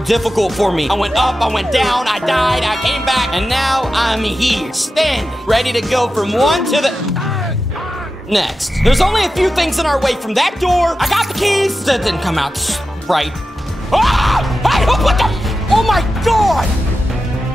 difficult for me. I went up, I went down, I died, I came back, and now I'm here, standing, ready to go from one to the next. There's only a few things in our way from that door. I got the keys. That didn't come out right. Ah! Hey, what the? Oh my God!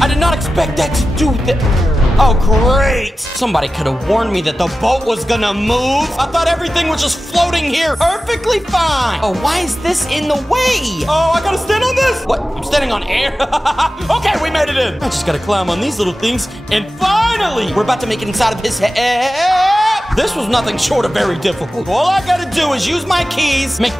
I did not expect that to do that. Oh, great. Somebody could have warned me that the boat was gonna move. I thought everything was just floating here perfectly fine. Oh, why is this in the way? Oh, I gotta stand on this? What? I'm standing on air? okay, we made it in. I just gotta climb on these little things. And finally, we're about to make it inside of his head. This was nothing short of very difficult. All I gotta do is use my keys, make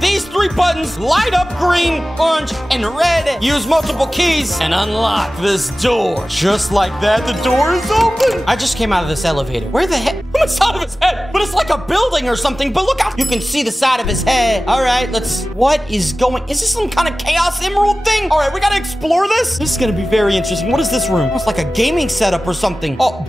these three buttons light up green, orange, and red, use multiple keys, and unlock this door. Just like that, the door is open. I just came out of this elevator. Where the heck? I'm inside of his head, but it's like a building or something. But look out, you can see the side of his head. All right, let's, what is going, is this some kind of chaos emerald thing? All right, we gotta explore this. This is gonna be very interesting. What is this room? It's like a gaming setup or something. Oh,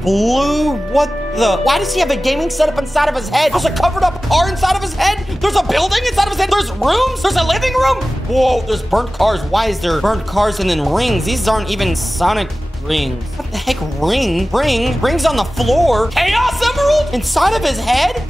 blue, what the, why does he have a gaming setup inside of his head? There's a covered up car inside of his head? There's a building inside of his head? There's rooms? There's a living room? Whoa, there's burnt cars. Why is there burnt cars and then rings? These aren't even Sonic rings. What the heck, ring? Ring? Rings on the floor? Chaos Emerald? Inside of his head?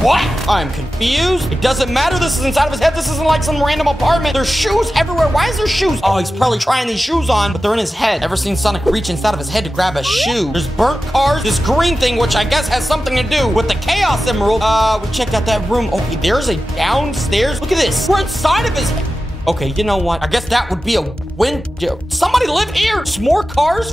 What? I'm confused. It doesn't matter. This is inside of his head. This isn't like some random apartment. There's shoes everywhere. Why is there shoes? Oh, he's probably trying these shoes on, but they're in his head. Ever seen Sonic reach inside of his head to grab a shoe? There's burnt cars. This green thing, which I guess has something to do with the Chaos Emerald. Uh, we checked out that room. Okay, there's a downstairs. Look at this. We're inside of his head. Okay, you know what? I guess that would be a window. Somebody live here. It's more cars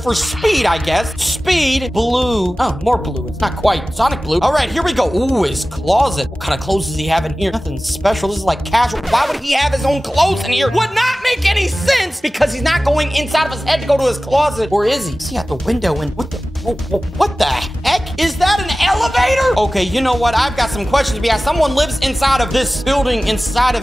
for speed, I guess. Speed, blue. Oh, more blue. It's not quite Sonic blue. All right, here we go. Ooh, his closet. What kind of clothes does he have in here? Nothing special. This is like casual. Why would he have his own clothes in here? Would not make any sense because he's not going inside of his head to go to his closet. Or is he? Is he out the window and what the? What the heck? Is that an elevator? Okay, you know what? I've got some questions to be asked. someone lives inside of this building inside of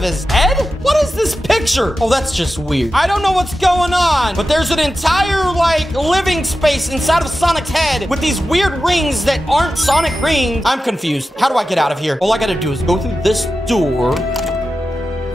his head? What is this picture? Oh, that's just weird. I don't know what's going on, but there's an entire, like, living space inside of Sonic's head with these weird rings that aren't Sonic rings. I'm confused. How do I get out of here? All I gotta do is go through this door.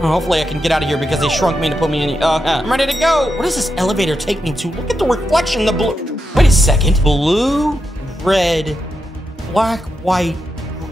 Oh, hopefully I can get out of here because they shrunk me to put me in. Uh, I'm ready to go. Where does this elevator take me to? Look at the reflection, the blue. Wait a second. Blue, red, black, white,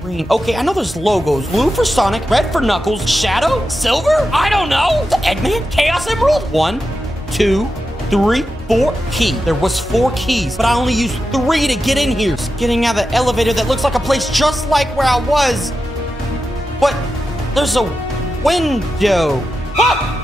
green. Okay, I know there's logos. Blue for Sonic, red for Knuckles, Shadow, Silver? I don't know. The Eggman? Chaos Emerald? One, two, three, four. Key. There was four keys, but I only used three to get in here. Just getting out of the elevator that looks like a place just like where I was. But there's a window. The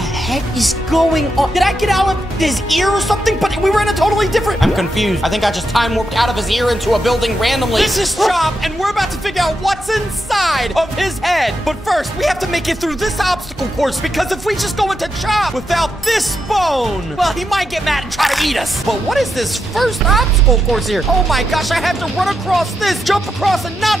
heck is going on? Did I get out of his ear or something? But we were in a totally different... I'm confused. I think I just time warped out of his ear into a building randomly. This is Chop, and we're about to figure out what's inside of his head. But first, we have to make it through this obstacle course because if we just go into Chop without this bone, well, he might get mad and try to eat us. But what is this first obstacle course here? Oh my gosh, I have to run across this, jump across, and not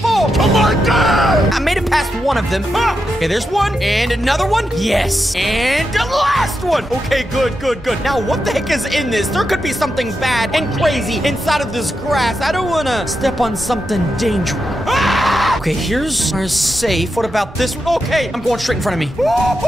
fall. Oh my God! I made it past one of them. Ah, okay, there's one, and another one. Yes, and last one. Okay, good, good, good. Now, what the heck is in this? There could be something bad and crazy inside of this grass. I don't want to step on something dangerous. Ah! Okay, here's our safe. What about this one? Okay, I'm going straight in front of me.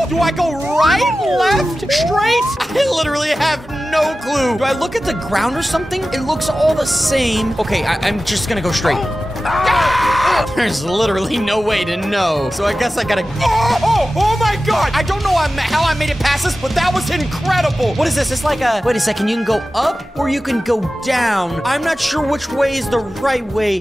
Do I go right, left, straight? I literally have no clue. Do I look at the ground or something? It looks all the same. Okay, I am just gonna go straight. Ah! There's literally no way to know. So I guess I gotta... Oh, oh, oh my god! I don't know how I made it past this, but that was incredible. What is this? It's like a... Wait a second. You can go up or you can go down. I'm not sure which way is the right way.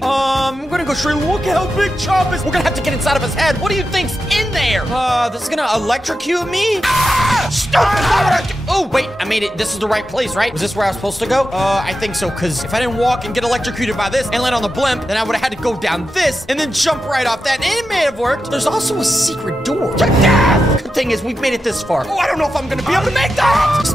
Um, I'm gonna go straight. Look at how big Chop is. We're gonna have to get inside of his head. What do you think's in there? Uh, this is gonna electrocute me? Ah! Stop! Oh, wait, I made it. This is the right place, right? Was this where I was supposed to go? Uh, I think so, because if I didn't walk and get electrocuted by this and land on the blimp, then I would have had to go down this and then jump right off that. And it may have worked. There's also a secret door. Check that! Good thing is, we've made it this far. Oh, I don't know if I'm gonna be able to make that! This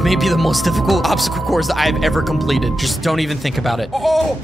may be the most difficult obstacle course that I've ever completed. Just don't even think about it. Oh!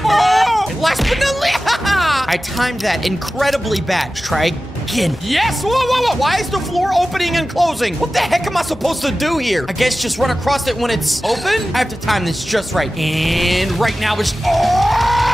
Oh! And Last but not least, I timed that incredibly bad. Let's try again. Yes! Whoa, whoa, whoa! Why is the floor opening and closing? What the heck am I supposed to do here? I guess just run across it when it's open? I have to time this just right. And right now it's... Oh!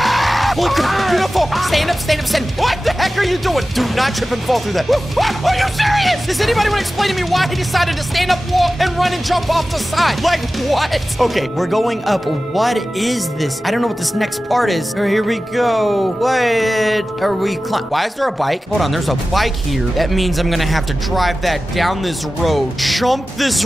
Look, beautiful. Stand up, stand up, stand up. What the heck are you doing? Do not trip and fall through that. Are you serious? Does anybody want to explain to me why he decided to stand up, walk, and run and jump off the side? Like, what? Okay, we're going up. What is this? I don't know what this next part is. Oh, here we go. What are we climbing? Why is there a bike? Hold on, there's a bike here. That means I'm gonna have to drive that down this road, jump this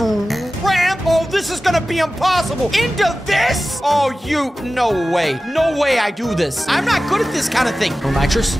ramp. Oh, this is gonna be impossible. Into this? Oh, you, no way. No way I do this. I'm not good at this kind of thing. No nitrous?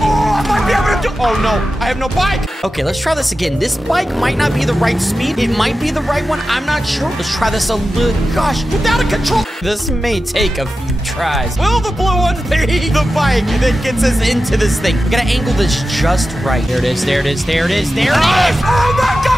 Oh, I might be able to do- Oh no, I have no bike. Okay, let's try this again. This bike might not be the right speed. It might be the right one. I'm not sure. Let's try this a little. Gosh, without a control. This may take a few tries. Will the blue one be the bike that gets us into this thing? We gotta angle this just right. There it is, there it is, there it is, there it is. Oh my god!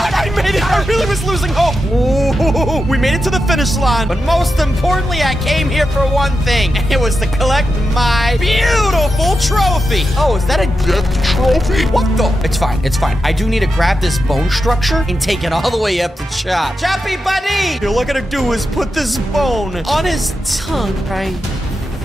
God, I made it! I really was losing hope. Ooh, we made it to the finish line. But most importantly, I came here for one thing. And it was to collect my beautiful trophy. Oh, is that a death trophy? What the? It's fine, it's fine. I do need to grab this bone structure and take it all the way up to Chop. Choppy buddy! All I gotta do is put this bone on his tongue right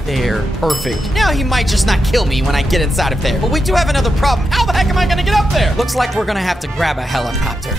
there. Perfect. Now he might just not kill me when I get inside of there. But we do have another problem. How the heck am I gonna get up there? Looks like we're gonna have to grab a helicopter.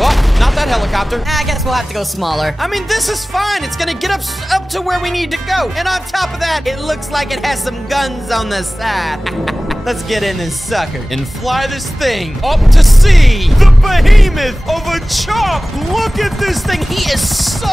oh, not that helicopter. I guess we'll have to go smaller. I mean, this is fine. It's gonna get up up to where we need to go. And on top of that, it looks like it has some guns on the side. Let's get in this sucker and fly this thing up to see. The behemoth of a chop. Look at this thing. He is so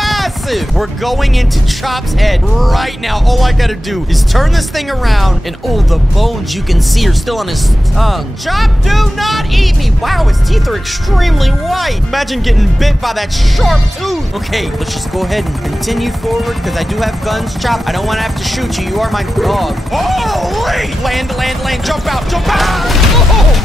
massive. We're going into Chop's head right now. All I gotta do is turn this thing around and all the bones you can see are still on his tongue. Chop, do not eat me. Wow, his teeth are extremely white. Imagine getting bit by that sharp tooth. Okay, let's just go ahead and continue forward because I do have guns, Chop. I don't want to have to shoot you. You are my dog. Holy! Land, land, land. Jump out, jump out. Oh,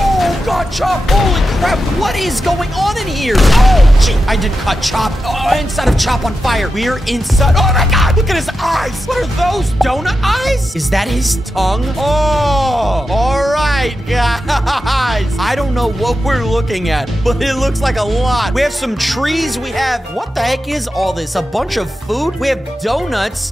oh God, Chop. Holy crap. What is going on in here? Oh, gee. I did cut Chop. Oh, inside of Chop on fire. We're inside. Oh my God. Look at his eyes. What are those? Donut eyes? Is that his tongue? Oh, all right, guys. I don't know what we're looking at, but it looks like a lot. We have some trees. We have, what the heck is all this? A bunch of food? We have donuts,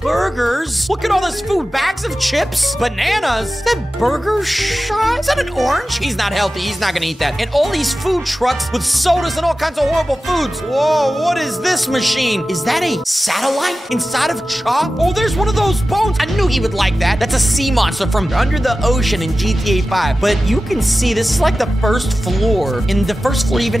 burgers. Look at all this food. Bags of chips, bananas. Is that burger shot? Is that an orange? He's not healthy. He's not gonna eat that. And all these food trucks with sodas and all kinds of horrible foods. Whoa, what is this machine? Is that a satellite inside of Chop? Oh, there's one of those bones. I knew he would like that. That's a sea monster from under the ocean in GTA 5. But you can see this is like the first floor. And the first floor even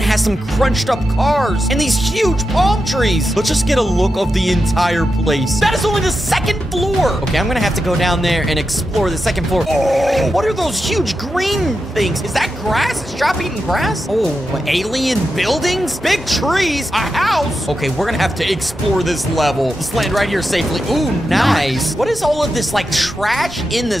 has some crunched up cars and these huge palm trees. Let's just get a look of the entire place. That is only the second floor. Okay, I'm gonna have to go down there and explore the second floor. Oh, what are those huge green things? Is that grass? Is Chop eating grass? Oh, alien buildings? Big trees? A house? Okay, we're gonna have to explore this level. Let's land right here safely. Ooh, nice. What is all of this like trash in the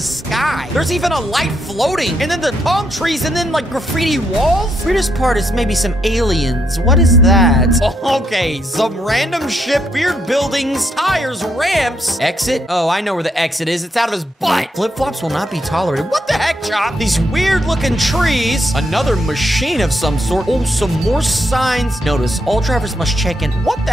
sky? There's even a light floating and then the palm trees and then like graffiti walls? Weirdest part is maybe some aliens. What is that? Okay, some random ship, weird buildings, tires, ramps. Exit? Oh, I know where the exit is. It's out of his butt. Flip-flops will not be tolerated. What the heck, Chop? These weird looking trees. Another machine of some sort. Oh, some more signs. Notice, all drivers must check in. What the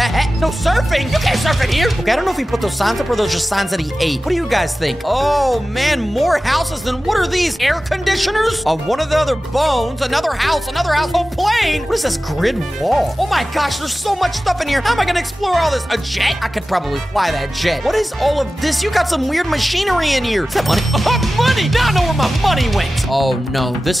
heck? No surfing. You can't surf in here. Okay, I don't know if he put those signs up or those just signs that he ate. What do you guys think? Oh, man, more houses than what are these? Air conditioners? On one of the other bones, another house, another house, a plane. What is this grid wall? Oh my gosh, there's so much stuff in here. How am I gonna explore all this? A jet? I could probably fly that jet. What is all of this? You got some weird machinery in here. Is that money? Oh, money! Now I know where my money went. Oh no, this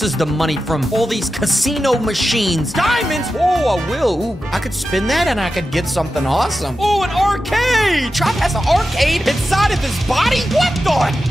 is the money from all these casino machines. Diamonds! Oh, I will. Ooh, I could spin that and I could get something awesome. Oh, an arcade! Chop has an arcade inside of his body? What the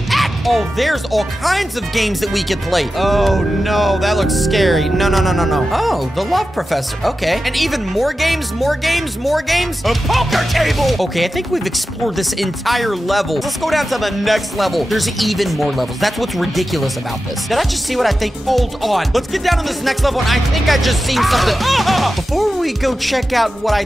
heck? Oh, there's all kinds of games that we could play. Oh no, that looks scary. No, no, no, no, no. Oh, the love professor. Okay. And even more games, more games, more games. A poker table. Okay, I think we've explored this entire level. Let's go down to the next level. There's even more levels. That's what's ridiculous about this. Did I just see what I think? Hold on. Let's get down to this next level, and I think I just seen something. Ah! Before we go check out what I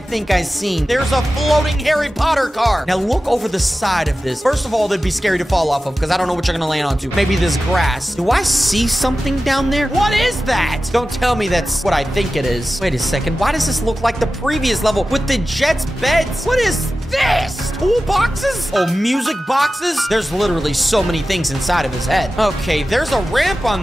think I seen, there's a floating Harry Potter car. Now look over the side of this. First of all, that'd be scary to fall off of because I don't know what you're gonna land onto. Maybe this grass. Do I see something down there? What is that? Don't tell me that's what I think it is. Wait a second. Why does this look like the previous level with the Jets beds? What is this? Tool boxes? Oh, music boxes? There's literally so many things inside of his head. Okay, there's a ramp on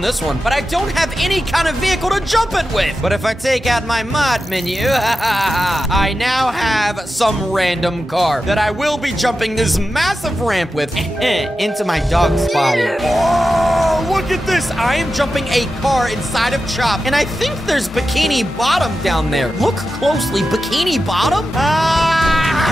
this one, but I don't have any kind of vehicle to jump it with. But if I take out my mod menu, I now have some random car that I will be jumping this massive ramp with into my dog's body. Oh, look at this. I am jumping a car inside of Chop, and I think there's Bikini Bottom down there. Look closely. Bikini Bottom? Ah!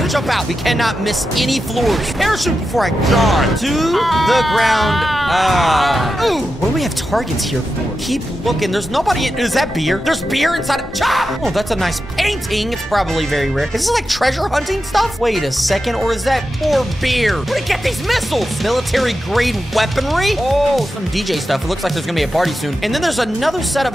Jump out. We cannot miss any floors. Parachute before I die. To the ground. Ah. Ooh. What do we have targets here for? Keep looking. There's nobody in. Is that beer? There's beer inside of Chop. Oh, that's a nice painting. It's probably very rare. Is this like treasure hunting stuff? Wait a second. Or is that poor beer? Where'd it get these missiles? Military grade weaponry? Oh, some DJ stuff. It looks like there's gonna be a party soon. And then there's another set of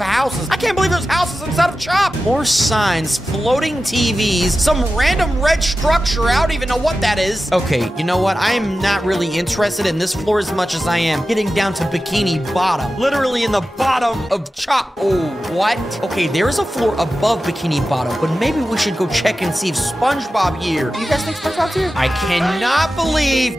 houses. I can't believe there's houses inside of Chop. More signs, floating TVs, some random red structure. I don't even know what that is. Okay, you know what? I am not really interested in this floor as much as I am getting down to Bikini Bottom. Literally in the bottom of Chop. Oh, what? Okay, there is a floor above Bikini Bottom, but maybe we should go check and see if SpongeBob here. You guys think SpongeBob's here? I cannot believe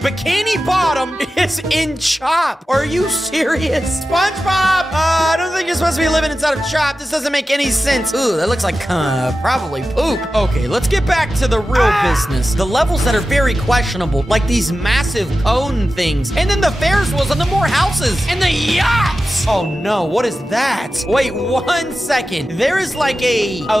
Bikini Bottom is in Chop. Are you serious? SpongeBob! Uh, I don't think you're supposed to be living inside of Chop. This doesn't make any sense. Ooh, that looks like uh, probably poop. Okay, let's get back to the real business. The levels that are very questionable, like these massive cone things, and then the Ferris wheels and the more houses, and the yachts. Oh no, what is that? Wait one second. There is like a, a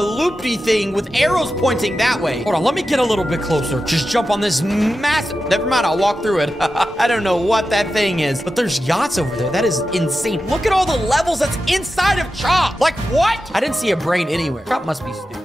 loopy thing with arrows pointing that way. Hold on, let me get a little bit closer. Just jump on this massive, never mind, I'll walk through it. I don't know what that thing is, but there's yachts over there. That is insane. Look at all the levels that's inside of Chop. Like what? I didn't see a brain anywhere. Chop must be stupid.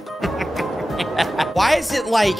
Why is it like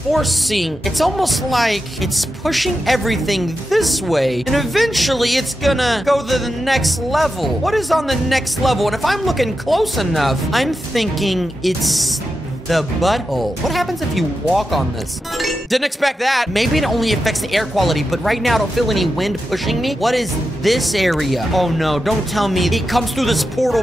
forcing. It's almost like it's pushing everything this way, and eventually it's gonna go to the next level. What is on the next level? And if I'm looking close enough, I'm thinking it's the butthole. What happens if you walk on this? Didn't expect that. Maybe it only affects the air quality, but right now I don't feel any wind pushing me. What is this area? Oh no, don't tell me it comes through this portal,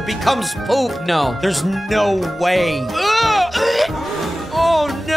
becomes poop. No, there's no way.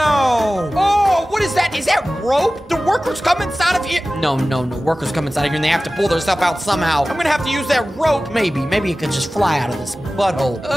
Oh no! Oh, what is that? Is that rope? The workers come inside of here? No, no, no. Workers come inside of here and they have to pull their stuff out somehow. I'm gonna have to use that rope. Maybe, maybe it could just fly out of this butthole.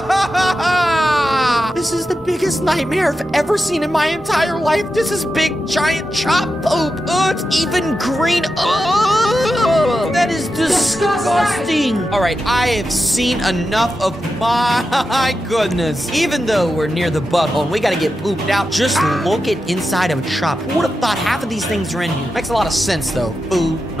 Ah! This is the biggest nightmare I've ever seen in my entire life. This is big, giant chop poop. Oh, it's even green. Oh, that is disgusting. All right, I have seen enough of my goodness. Even though we're near the butthole and we gotta get pooped out, just look at inside of a chop. Who would have thought half of these things are in here? Makes a lot of sense though. Food and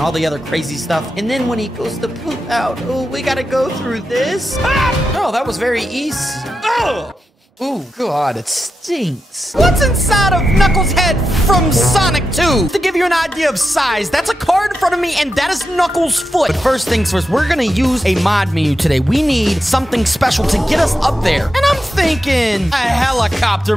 all the other crazy stuff. And then when he goes to poop out, oh, we gotta go through this. Ah! Oh, that was very easy. Oh! Ooh, God, it stinks. What's inside of Knuckles' head from Sonic 2? To give you an idea of size, that's a card in front of me, and that is Knuckles' foot. But first things first, we're gonna use a mod menu today. We need something special to get us up there. And I'm thinking a helicopter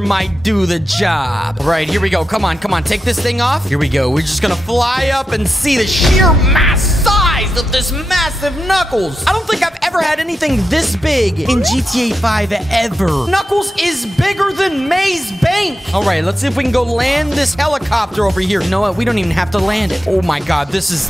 might do the job. All right, here we go. Come on, come on, take this thing off. Here we go. We're just gonna fly up and see the sheer mass size of this massive Knuckles. I don't think I've ever had anything this big in GTA 5 ever. Knuckles is bigger than Maze Bank. All right, let's see if we can go land this helicopter over here. You know what? We don't even have to land it. Oh my God, this is...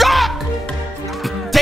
Ah!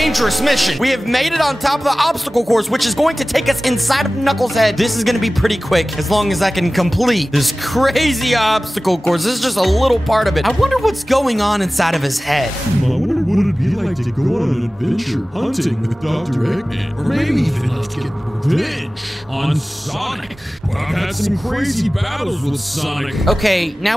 Dangerous mission. We have made it on top of the obstacle course, which is going to take us inside of Knuckles' head. This is going to be pretty quick, as long as I can complete this crazy obstacle course. This is just a little part of it. I wonder what's going on inside of his head. I wonder what, it'd be like to go on an adventure hunting with Dr. Eggman? Or maybe even like get revenge on Sonic? Well, I've had some crazy battles with Sonic. Okay, now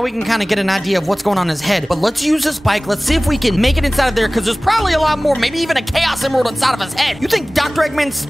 we can kind of get an idea of what's going on in his head. But let's use this bike. Let's see if we can make it inside of there, because there's probably a lot more, maybe even a Chaos Emerald inside of his head. You think Dr. Eggman's...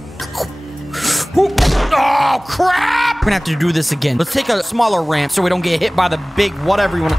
Oh, crap! We're gonna have to do this again. Let's take a smaller ramp so we don't get hit by the big whatever you want.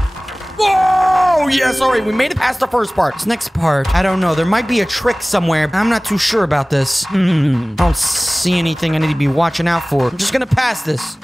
Whoa! Yes, all right, we made it past the first part. This next part, I don't know. There might be a trick somewhere. I'm not too sure about this. I don't see anything I need to be watching out for. I'm just gonna pass this.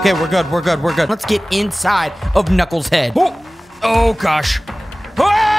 Okay, we're good, we're good, we're good. Let's get inside of Knuckles' head. Oh, oh gosh. Ah!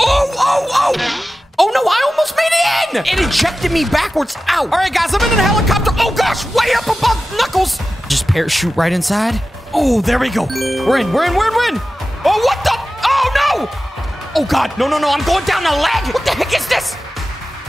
Oh, oh, oh! Oh no, I almost made it in! It ejected me backwards out. All right, guys, I'm in a helicopter. Oh gosh, way up above Knuckles. Just parachute right inside. Oh, there we go. We're in, we're in, we're in, we're in. Oh, what the? Oh no! Oh god, no, no, no, I'm going down the leg. What the heck is this?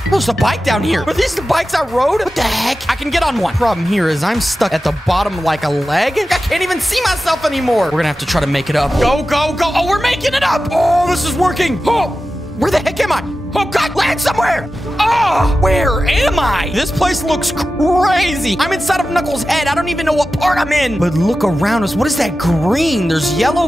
There's a bike down here. Are these the bikes I rode? What the heck? I can get on one. Problem here is I'm stuck at the bottom like a leg. I can't even see myself anymore. We're gonna have to try to make it up. Go, go, go. Oh, we're making it up. Oh, this is working. Oh, where the heck am I? Oh God, land somewhere! Oh, where am I? This place looks crazy. I'm inside of Knuckles' head. I don't even know what part I'm in. But look around us. What is that green? There's yellow,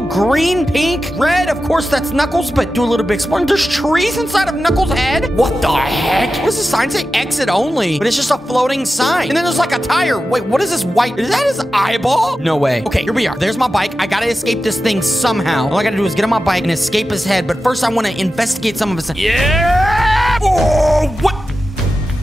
green, pink, red. Of course, that's Knuckles, but do a little bit exploring. There's trees inside of Knuckles' head. What the heck? What does the sign say? Exit only. But it's just a floating sign. And then there's like a tire. Wait, what is this white? Is that his eyeball? No way. Okay, here we are. There's my bike. I gotta escape this thing somehow. All I gotta do is get on my bike and escape his head. But first, I want to investigate some of his. Yeah! Oh, what?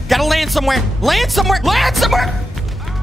Gotta land somewhere. Land somewhere. Land somewhere.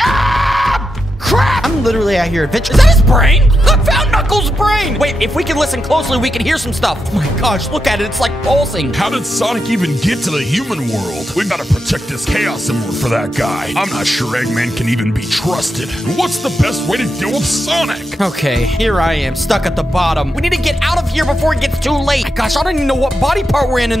Ah! Crap! I'm literally out here adventuring. Is that his brain? I found Knuckles' brain. Wait, if we can listen closely, we can hear some stuff. Oh my gosh, look at it. It's like pulsing. How did Sonic even get to the human world? We gotta protect this Chaos Emerald for that guy. I'm not sure Eggman can even be trusted. What's the best way to deal with Sonic? Okay, here I am, stuck at the bottom. We need to get out of here before it gets too late. Gosh, I don't even know what body part we're in in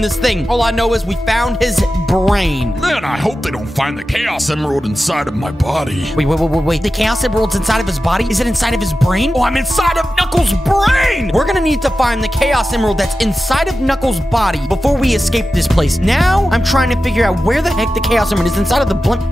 this thing. All I know is we found his brain. Man, I hope they don't find the Chaos Emerald inside of my body. Wait, wait, wait, wait, wait. The Chaos Emerald's inside of his body? Is it inside of his brain? Oh, I'm inside of Knuckles' brain! We're gonna need to find the Chaos Emerald that's inside of Knuckles' body before we escape this place. Now, I'm trying to figure out where the heck the Chaos Emerald is inside of the blimp.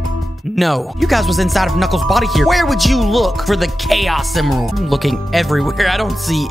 No, you guys was inside of Knuckles' body here. Where would you look for the Chaos Emerald? I'm looking everywhere. I don't see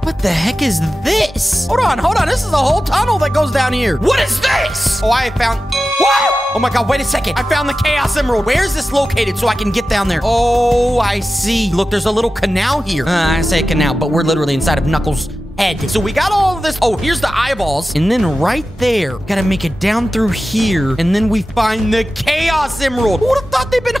what the heck is this? Hold on, hold on. This is a whole tunnel that goes down here. What is this? Oh, I found... Whoa! Oh my god, wait a second. I found the Chaos Emerald. Where is this located so I can get down there? Oh, I see. Look, there's a little canal here. Uh, I say canal, but we're literally inside of Knuckles' head. So we got all of this. Oh, here's the eyeballs. And then right there, gotta make it down through here. And then we find the Chaos Emerald. Who would have thought they've been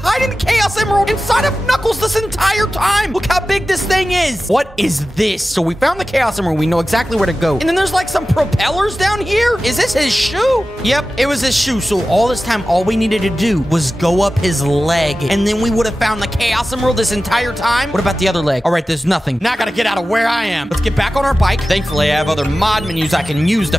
hiding the Chaos Emerald inside of Knuckles this entire time? Look how big this thing is. What is this? So we found the Chaos Emerald. We know exactly where to go. And then there's like some propellers down here. Is this his shoe? Yep, it was his shoe. So all this time, all we needed to do was go up his leg. And then we would have found the Chaos Emerald this entire time. What about the other leg? All right, there's nothing. Now I gotta get out of where I am. Let's get back on our bike. Thankfully, I have other mod menus I can use to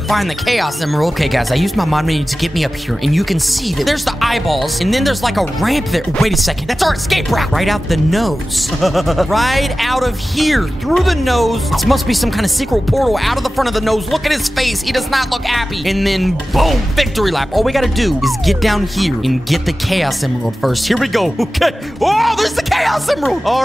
find the Chaos Emerald. Okay, guys, I used my mod menu to get me up here. And you can see that there's the eyeballs. And then there's like a ramp there. Wait a second. That's our escape route. Right out the nose. right out of here. Through the nose. This must be some kind of secret portal out of the front of the nose. Look at his face. He does not look happy. And then, boom, victory lap. All we gotta do is get down here and get the Chaos Emerald first. Here we go. Okay. Oh, there's the Chaos Emerald. All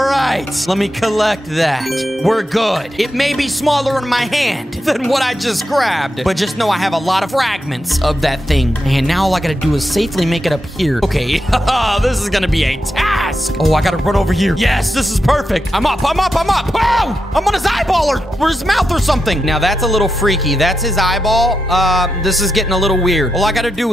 right. Let me collect that. We're good. It may be smaller in my hand than what I just grabbed, but just know I have a lot of fragments of that thing. And now all I gotta do is safely make it up here. Okay, this is gonna be a task. Oh, I gotta run over here. Yes, this is perfect. I'm up, I'm up, I'm up. Oh, I'm on his eyeball or, or his mouth or something. Now that's a little freaky. That's his eyeball. Uh, this is getting a little weird. All I gotta do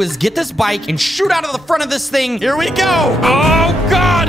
is get this bike and shoot out of the front of this thing. Here we go. Oh, God.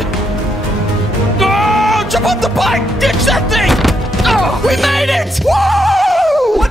Oh, jump off the bike. Ditch that thing. We made it. Whoa!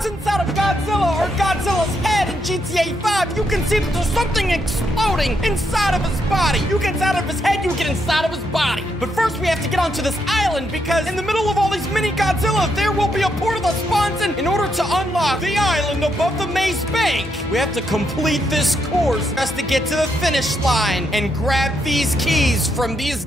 What's inside of Godzilla or Godzilla's head in GTA 5? You can see that there's something exploding inside of his body. You get inside of his head, you get inside of his body. But first, we have to get onto this island because in the middle of all these mini Godzilla, there will be a portal that spawns in in order to unlock the island above the Maze Bank. We have to complete this course just to get to the finish line and grab these keys from these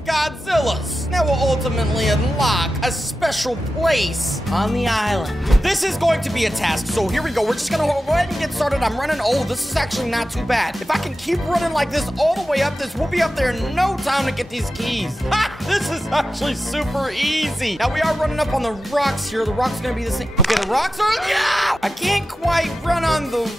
Godzillas. That will ultimately unlock a special place on the island. This is going to be a task. So here we go. We're just gonna go ahead and get started. I'm running. Oh, this is actually not too bad. If I can keep running like this all the way up this, we'll be up there in no time to get these keys. Ha! This is actually super easy. Now we are running up on the rocks here. The rocks are gonna be the same. Okay, the rocks are. Yeah! I can't quite run on the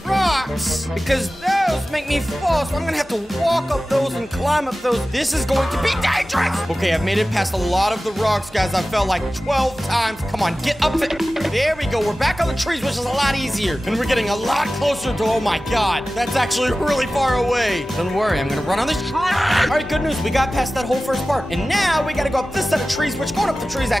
rocks because those make me fall. So I'm gonna have to walk up those and climb up those. This is going to be dangerous. Okay, I've made it past a lot of the rocks, guys. I fell like 12 times. Come on, get up there. There we go. We're back on the trees, is a lot easier. And we're getting a lot closer to, oh my God, that's actually really far away. Don't worry, I'm gonna run on this tree. All right, good news. We got past that whole first part. And now we gotta go up this set of trees, which going up the trees, I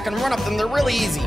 can run up them. They're really easy.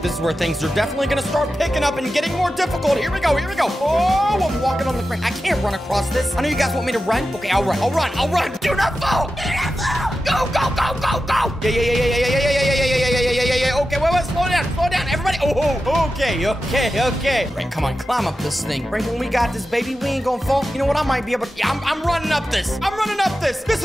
This is where things are definitely gonna start picking up and getting more difficult. Here we go, here we go. Oh, I'm walking on the ground. I can't run across this. I know you guys want me to run. Okay, I'll run, I'll run, I'll run. Do not fall. Do not fall. Go, go, go, go, go. Yeah, yeah, yeah, yeah, yeah, yeah, yeah, yeah, yeah, yeah, yeah, yeah, yeah, yeah, yeah. Okay, wait, wait, slow down, slow down, everybody. Oh, okay, okay, okay. Right, come on, climb up this thing. Franklin, we got this, baby. We ain't gonna fall. You know what? I might be able to. Yeah, I'm, I'm running up this. I'm running up this. This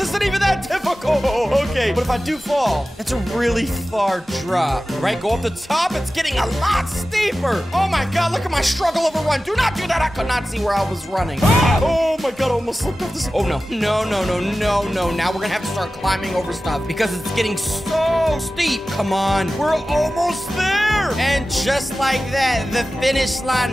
isn't even that difficult. Okay, but if I do fall, that's a really far drop. Right, go up the top. It's getting a lot steeper. Oh my God, look at my struggle over run. Do not do that. I could not see where I was running. Ah, oh my God, I almost slipped off this. Oh no, no, no, no, no, no. Now we're gonna have to start climbing over stuff because it's getting so steep. Come on, we're almost there. And just like that, the finish line,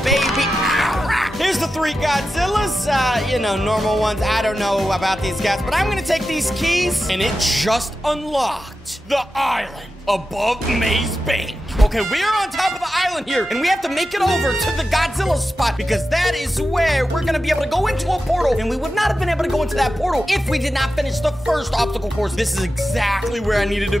baby. Ah. Here's the three Godzillas. Uh, you know, normal ones. I don't know about these guys, but I'm gonna take these keys, and it just unlocked the island above Maze Bank. Okay, we are on top of the island here, and we have to make it over to the Godzilla spot because that is where we're gonna be able to go into a portal, and we would not have been able to go into that portal if we did not finish the first obstacle course. This is exactly where I needed to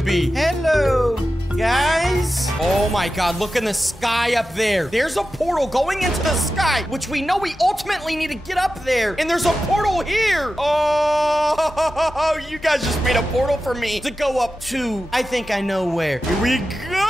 be. Hello, guys. Oh my God, look in the sky up there. There's a portal going into the sky, which we know we ultimately need to get up there, and there's a portal here. Oh, you guys just made a portal for me to go up to, I think I know where. Here we go.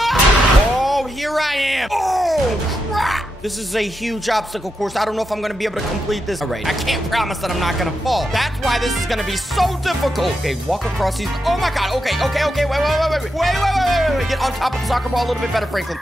Oh, here I am. Oh, crap. This is a huge obstacle course. I don't know if I'm going to be able to complete this. All right. I can't promise that I'm not going to fall. That's why this is going to be so difficult. Okay, walk across these. Oh, my God. Okay, okay, okay. Wait, wait, wait, wait, wait. Wait, wait, wait, wait, wait. Get on top of the soccer ball a little bit better, Franklin.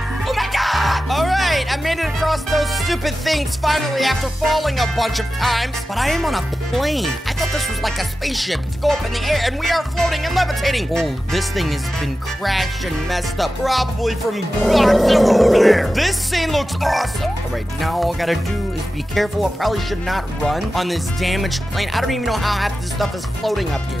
Oh, my God. All right. I made it across those stupid things finally after falling a bunch of times. But I am on a plane. I thought this was like a spaceship to go up in the air, and we are floating and levitating. Oh, this thing has been crashed and messed up, probably from Godzilla over there. This scene looks awesome. All right, now all I gotta do is be careful. I probably should not run on this damaged plane. I don't even know how half this stuff is floating up here.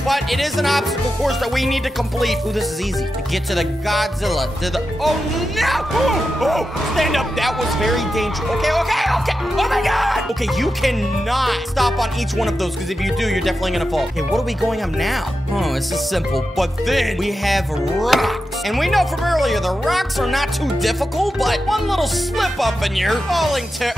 But it is an obstacle course that we need to complete. Ooh, this is easy. To get to the Godzilla, to the... Oh, no! Oh, oh, stand up. That was very dangerous. Okay, okay, okay. Oh my God. Okay, you cannot stop on each one of those because if you do, you're definitely gonna fall. Okay, what are we going up now? Oh, this is simple. But then we have rocks. And we know from earlier, the rocks are not too difficult, but one little slip up and you're falling to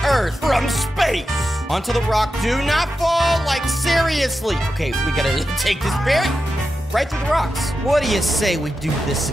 Earth from space. Onto the rock. Do not fall, like seriously. Okay, we gotta take this bear right through the rocks. What do you say we do this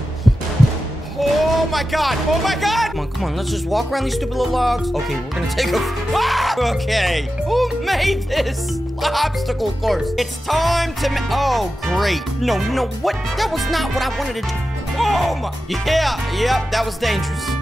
Oh my god! Oh my god! Come on, come on, let's just walk around these stupid little logs. Okay, we're gonna take a. Ah! Okay, who made this obstacle course? It's time to. Oh, great! No, no, what? That was not what I wanted to do. Oh my! Yeah, yep, that was dangerous.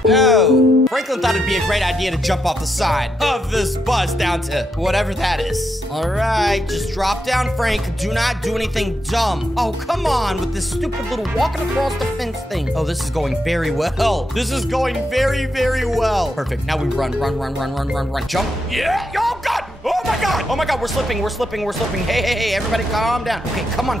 Oh, Franklin thought it'd be a great idea to jump off the side of this bus down to whatever that is. All right, just drop down, Frank. Do not do anything dumb. Oh, come on with this stupid little walking across the fence thing. Oh, this is going very well. This is going very, very well. Perfect. Now we run, run, run, run, run, run, run. Jump. Yeah. Oh, God. Oh, my God. Oh, my God. We're slipping. We're slipping. We're slipping. Hey, hey, hey. Everybody calm down. Okay, come on,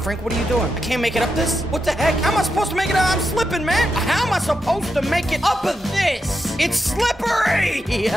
Frank. What are you doing? I can't make it up this? What the heck? How am I supposed to make it up? I'm slipping, man. How am I supposed to make it up this? It's slippery.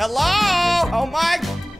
Hello? Oh, my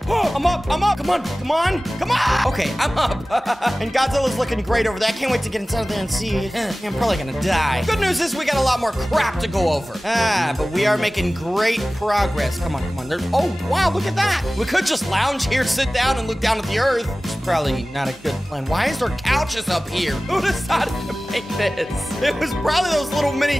Oh, I'm up, I'm up. Come on, come on, come on. Okay, I'm up. and Godzilla's looking great over there. I can't wait to get inside of there and see. I'm probably gonna die. Good news is we got a lot more crap to go over. Ah, but we are making great progress. Come on, come on. There's. Oh, wow, look at that. We could just lounge here, sit down, and look down at the earth. It's probably not a good plan. Why is there couches up here? Who decided to make this? It was probably those little mini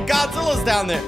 Godzillas down there.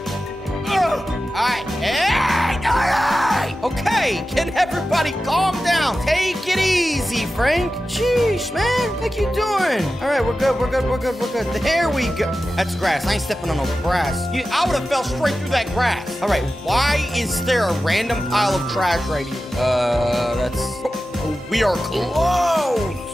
Ugh. All right. Hey, all right. Okay, can everybody calm down? Take it easy, Frank. Sheesh, man. How you doing? All right, we're good. We're good. We're good. We're good. There we go. That's grass. I ain't stepping on no grass. You, I would have fell straight through that grass. All right, why is there a random pile of trash right here? Uh, that's... Oh, we are close.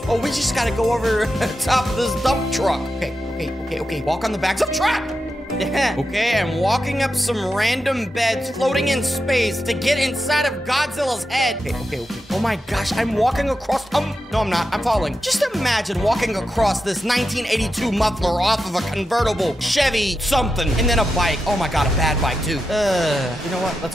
Oh, we just gotta go over the top of this dump truck. Okay, okay, okay, okay. Walk on the backs of truck. Yeah. Okay, I'm walking up some random beds floating in space to get inside of Godzilla's head. Okay, okay, okay. Oh my gosh, I'm walking across. Um, no, I'm not. I'm falling. Just imagine walking across this 1982 muffler off of a convertible Chevy something, and then a bike. Oh my god, a bad bike too. Uh, you know what? Let's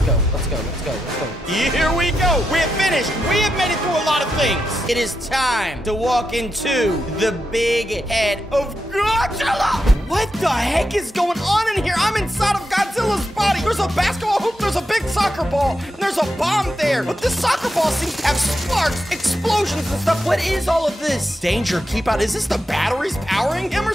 go. Let's go. Let's go. Let's go. Here we go. We have finished. We have made it through a lot of things. It is time to walk into the big head of Godzilla. What the heck is going on in here? I'm inside of Godzilla's body. There's a basketball hoop, there's a big soccer ball, and there's a bomb there. But this soccer ball seems have sparks, explosions, and stuff. What is all of this? Danger, keep out. Is this the batteries powering him or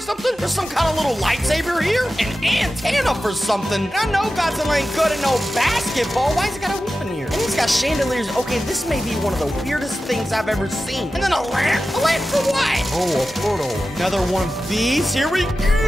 something? There's some kind of little lightsaber here? An antenna for something. And I know Godzilla ain't good at no basketball. Why is he got a hoop in here? And he's got chandeliers. Okay, this may be one of the weirdest things I've ever seen. And then a lamp? A lamp for what? Oh, a portal. Another one of these. Here we go.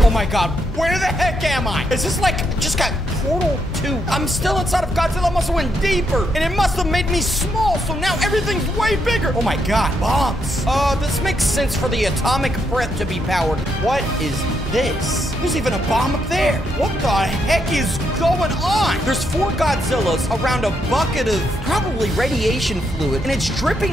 Oh my god, where the heck am I? Is this like just got Portal 2? I'm still inside of Godzilla. Must have went deeper, and it must have made me small. So now everything's way bigger. Oh my god, bombs. Uh, this makes sense for the atomic breath to be powered. What is this? There's even a bomb up there. What the heck is going on? There's four Godzillas around a bucket of probably radiation fluid, and it's dripping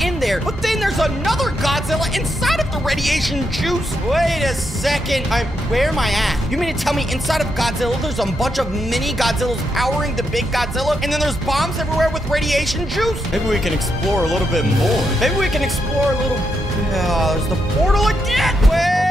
in there. But then there's another Godzilla inside of the radiation juice. Wait a second. I'm, where am I at? You mean to tell me inside of Godzilla there's a bunch of mini Godzillas powering the big Godzilla, and then there's bombs everywhere with radiation juice? Maybe we can explore a little bit more. Maybe we can explore a little. Yeah, there's the portal again. Where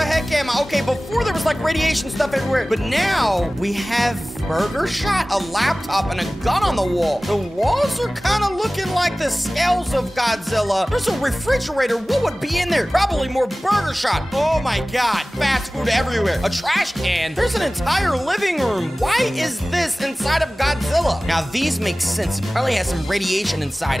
the heck am I? Okay, before there was like radiation stuff everywhere, but now we have burger shot, a laptop, and a gun on the wall. The walls are kind of looking like the scales of Godzilla. There's a refrigerator. What would be in there? Probably more burger shot. Oh my god, fast food everywhere. A trash can. There's an entire living room. Why is this inside of Godzilla? Now these make sense. It probably has some radiation inside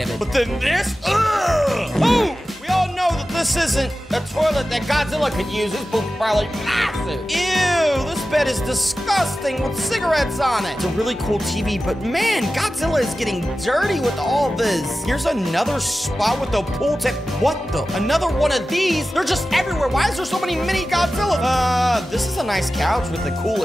of it. But then this, ugh! Oh! All know that this isn't a toilet that Godzilla could use. This boom's probably massive. Ew, this bed is disgusting with cigarettes on it. It's a really cool TV, but man, Godzilla is getting dirty with all this. Here's another spot with a pool tip. What the? Another one of these? They're just everywhere. Why is there so many mini Godzilla? Uh, this is a nice couch with a cool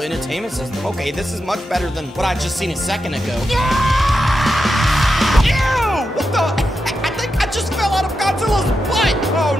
entertainment system. Okay, this is much better than what I just seen a second ago. Ew!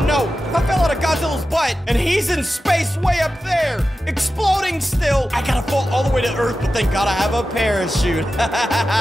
No, I fell out of Godzilla's butt and he's in space way up there, exploding still. I gotta fall all the way to Earth, but thank God I have a parachute.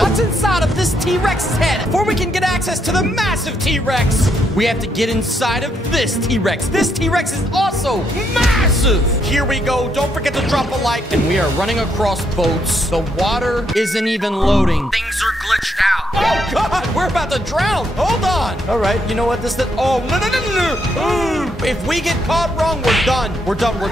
What's inside of this T-Rex's head? Before we can get access to the massive T-Rex, we have to get inside of this T-Rex. This T-Rex is also massive. Here we go. Don't forget to drop a like. And we are running across boats. The water isn't even loading. Things are glitched out. Oh God, we're about to drown. Hold on. All right, you know what? This is. Oh no no no no no. Mm. If we get caught wrong, we're done. We're done. We're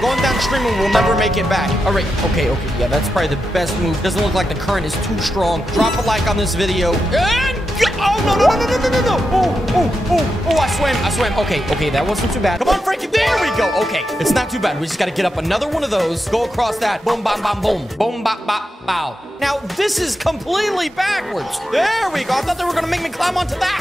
going downstream and we'll never make it back. All right. Okay. Okay. Yeah, that's probably the best move. Doesn't look like the current is too strong. Drop a like on this video. And oh no no no no no no no. Oh oh oh oh. I swam. I swam. Okay. Okay. That wasn't too bad. Come on, Frankie. There we go. Okay. It's not too bad. We just got to get up another one of those. Go across that. Boom bam bam boom. Boom bop bop bow. Now this is completely backwards. There we go. I thought they were gonna make me climb onto that.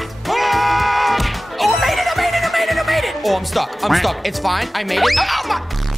Oh, I made it. I made it. I made it. I made it. Oh, I'm stuck. I'm stuck. It's fine. I made it. Oh, my.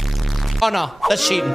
Oh no, that's cheating.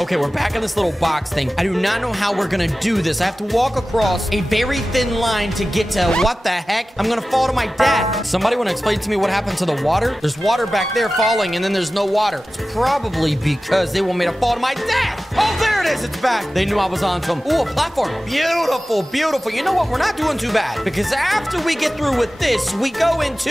Okay, we're back in this little box thing. I do not know how we're gonna do this. I have to walk across a very thin line to get to what the heck? I'm gonna fall to my death. Somebody wanna explain to me what happened to the water? There's water back there falling and then there's no water. It's probably because they want me to fall to my death. Oh, there it is. It's back. They knew I was onto them. Ooh, a platform. Beautiful, beautiful. You know what? We're not doing too bad because after we get through with this, we go into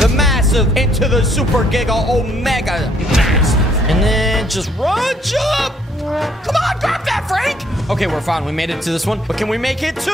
the massive, into the super giga omega massive. And then just run, jump. Come on, grab that, Frank. Okay, we're fine. We made it to this one. But can we make it to...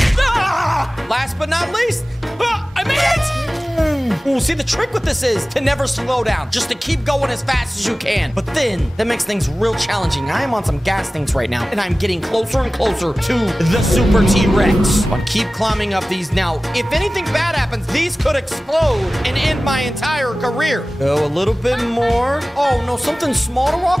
Ah! Last but not least, ah, I made it. Ooh, see, the trick with this is to never slow down, just to keep going as fast as you can. But then, that makes things real challenging. I am on some gas things right now, and I'm getting closer and closer to the Super T-Rex. I'll keep climbing up these now. If anything bad happens, these could explode and end my entire career. Go a little bit more. Oh, no, something small to walk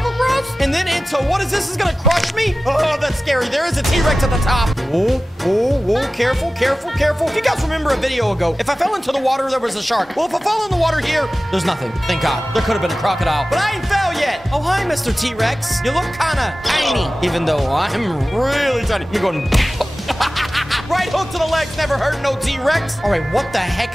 across? And then into, what is this? Is gonna crush me? Oh, that's scary. There is a T-Rex at the top. Oh, oh, whoa, careful, careful, careful. If you guys remember a video ago, if I fell into the water, there was a shark. Well, if I fall in the water here, there's nothing. Thank God. There could have been a crocodile, but I ain't fell yet. Oh, hi, Mr. T-Rex. You look kinda tiny, even though I'm really tiny. You're going... Right hook to the legs never hurt no T-Rex. All right, what the heck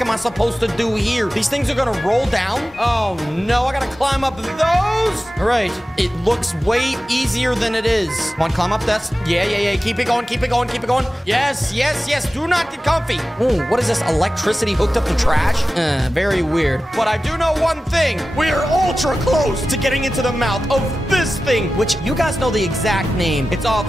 am I supposed to do here? These things are gonna roll down? Oh no, I gotta climb up those? All right, it looks way easier than it is. Come on, climb up this. Yeah, yeah, yeah, keep it going, keep it going, keep it going. Yes, yes, yes, do not get comfy. Ooh, what is this, electricity hooked up to trash? Uh, very weird. But I do know one thing. We are ultra close to getting into the mouth of this thing, which you guys know the exact name. It's off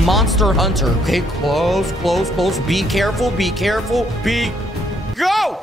Monster Hunter. Okay, close, close, close. Careful, be careful, be... Go!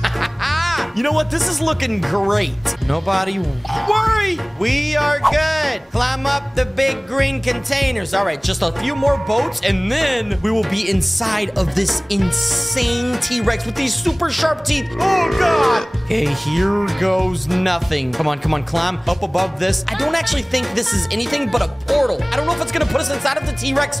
you know what? This is looking great. Nobody worry. We are good. Climb up the big green containers. All right, just a few more boats, and then we will be inside of this insane T-Rex with these super sharp teeth. Oh, God. Okay, here goes nothing. Come on, come on, climb up above this. I don't actually think this is anything but a portal. I don't know if it's gonna put us inside of the T-Rex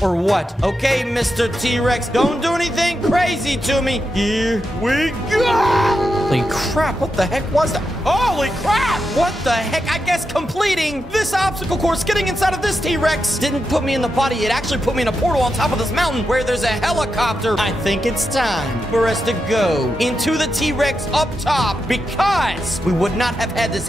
or what. Okay, Mr. T-Rex, don't do anything crazy to me. Here we go. Holy crap, what the heck was that? Holy crap! What the heck? I guess completing this obstacle course, getting inside of this T-Rex, didn't put me in the body. It actually put me in a portal on top of this mountain where there's a helicopter. I think it's time for us to go into the T-Rex up top because we would not have had this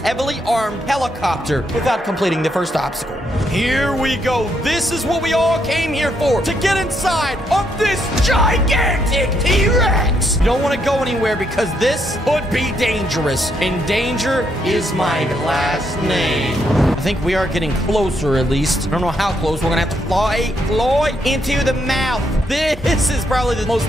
heavily armed helicopter without completing the first obstacle. Here we go. This is what we all came here for, to get inside of this gigantic T-Rex. You don't want to go anywhere because this could be dangerous, and danger is my last name. I think we are getting closer, at least. I don't know how close. We're gonna have to fly, fly into the mouth. This is probably the most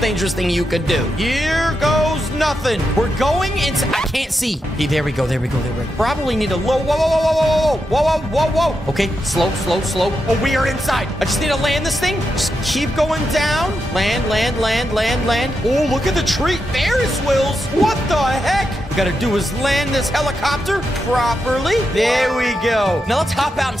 dangerous thing you could do. Here goes nothing. We're going into... I can't see. Hey, there we go, there we go, there we go. Probably need a low... Whoa, whoa, whoa, whoa, whoa, whoa, whoa, whoa, whoa. Okay, slow, slow, slow. Oh, we are inside. I just need to land this thing. Just keep going down. Land, land, land, land, land. Oh, look at the tree. Ferris wheels. What the heck? Gotta do is land this helicopter properly. There we go. Now let's hop out and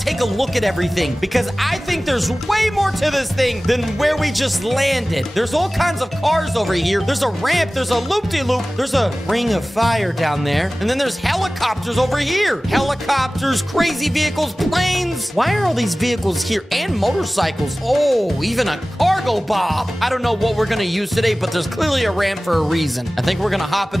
take a look at everything because I think there's way more to this thing than where we just landed. There's all kinds of cars over here. There's a ramp. There's a loop-de-loop. There's a ring of fire down there. And then there's helicopters over here. Helicopters, crazy vehicles, planes. Why are all these vehicles here and motorcycles? Oh, even a Cargobob. I don't know what we're gonna use today, but there's clearly a ramp for a reason. I think we're gonna hop in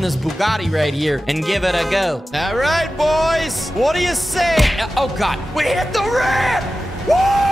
this Bugatti right here and give it a go. All right, boys. What do you say? Uh, Oh, God. We hit the ramp. Woo!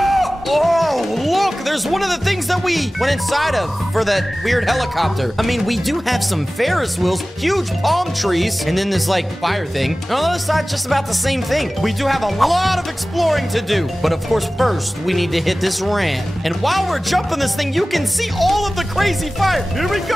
Oh, look, there's one of the things that we went inside of for that weird helicopter. I mean, we do have some Ferris wheels, huge palm trees, and then this, like, fire thing. And on the other side, just about the same thing. We do have a lot of exploring to do. But of course, first, we need to hit this ramp. And while we're jumping this thing, you can see all of the crazy fire. Here we go!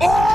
Oh!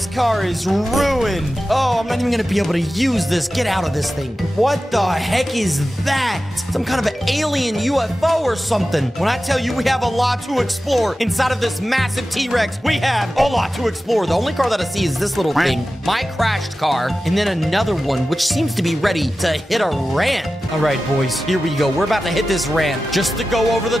Car is ruined. Oh, I'm not even gonna be able to use this. Get out of this thing. What the heck is that? Some kind of an alien UFO or something. When I tell you we have a lot to explore inside of this massive T-Rex, we have a lot to explore. The only car that I see is this little thing, my crashed car, and then another one, which seems to be ready to hit a ramp. All right, boys, here we go. We're about to hit this ramp just to go over the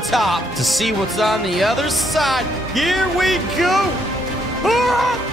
top to see what's on the other side. Here we go.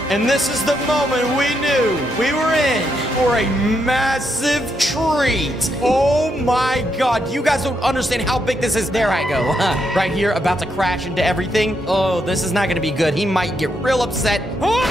And this is the moment we knew we were in for a massive treat. Oh my God. You guys don't understand how big this is. There I go. right here, about to crash into everything. Oh, this is not going to be good. He might get real upset. Oh,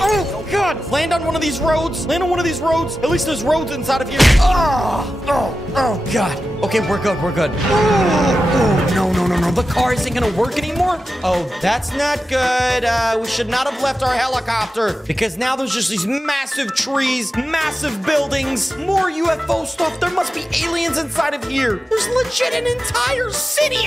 oh, oh, God. Land on one of these roads. Land on one of these roads. At least there's roads inside of here. Oh, oh, oh, God. Okay, we're good. We're good. Oh, oh, no, no, no, no. The car isn't going to work anymore. Oh, that's not good. Uh, we should not have left our helicopter because now there's just these massive trees, massive buildings, more UFO stuff. There must be aliens inside of here. There's legit an entire city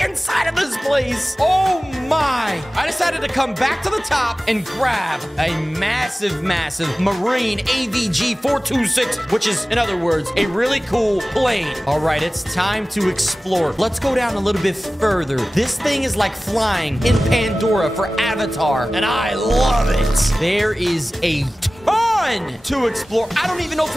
inside of this place. Oh my. I decided to come back to the top and grab a massive, massive Marine AVG 426, which is, in other words, a really cool plane. All right, it's time to explore. Let's go down a little bit further. This thing is like flying in Pandora for Avatar, and I love it. There is a ton to explore. I don't even know if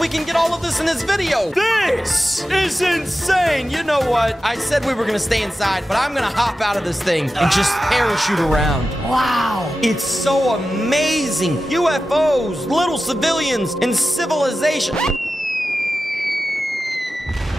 we can get all of this in this video. This is insane. You know what? I said we were going to stay inside, but I'm going to hop out of this thing and ah. just parachute around. Wow. It's so amazing. UFOs, little civilians, and civilization.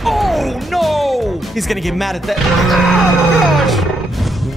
Oh, no. He's going to get mad at that. Oh, gosh.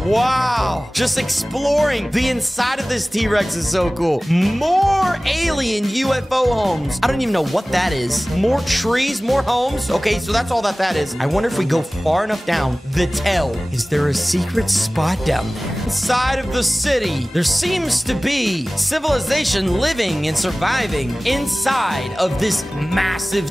Wow. Just exploring the inside of this T-Rex is so cool. More alien UFO homes. I don't even know what that is. More trees, more homes. Okay, so that's all that that is. I wonder if we go far enough down the tell. Is there a secret spot down there? Inside of the city, there seems to be civilization living and surviving inside of this massive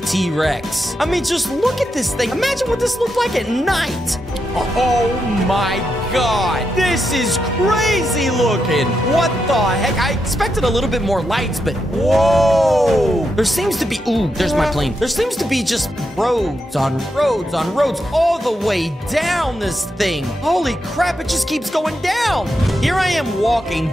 T-Rex. I mean, just look at this thing. Imagine what this looked like at night. Oh my god. This is crazy looking. What the heck? I expected a little bit more lights, but whoa. There seems to be, ooh, there's my plane. There seems to be just roads on roads on roads all the way down this thing. Holy crap, it just keeps going down. Here I am walking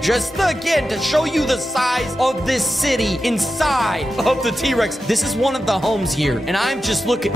just again to show you the size of this city inside of the T-Rex. This is one of the homes here, and I'm just looking.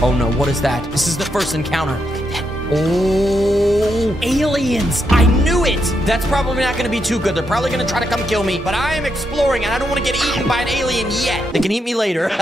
Oh no, what is that? This is the first encounter. Oh, aliens. I knew it. That's probably not going to be too good. They're probably going to try to come kill me, but I am exploring and I don't want to get eaten by an alien yet. They can eat me later.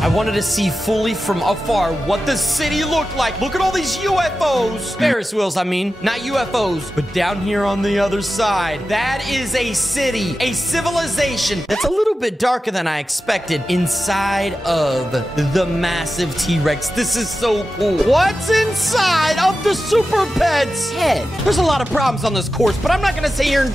I wanted to see fully from afar what the city looked like. Look at all these UFOs. Ferris wheels, I mean. Not UFOs, but down here on the other side. That is a city, a civilization that's a little bit darker than I expected inside of the massive T-Rex. This is so cool. What's inside of the Super Pet's head? There's a lot of problems on this course, but I'm not gonna sit here and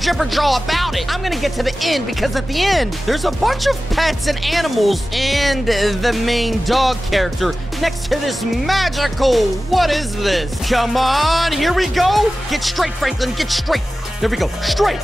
jibber jaw about it. I'm gonna get to the end because at the end, there's a bunch of pets and animals and the main dog character next to this magical. What is this? Come on, here we go. Get straight, Franklin. Get straight. There we go. Straight.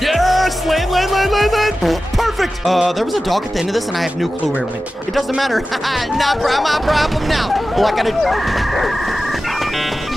Yes! Land, land, land, land, land! Perfect! Uh, there was a dog at the end of this, and I have no clue where it went. It doesn't matter. Not my problem now. All I gotta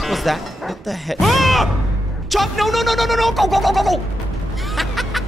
What was that? What the heck? Ah! Jump! No, no, no, no, no, no! Go, go, go, go, go!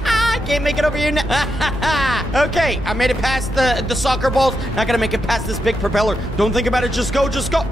I can't make it over here now. okay, I made it past the, the soccer balls. Not gonna make it past this big propeller. Don't think about it. Just go, just go.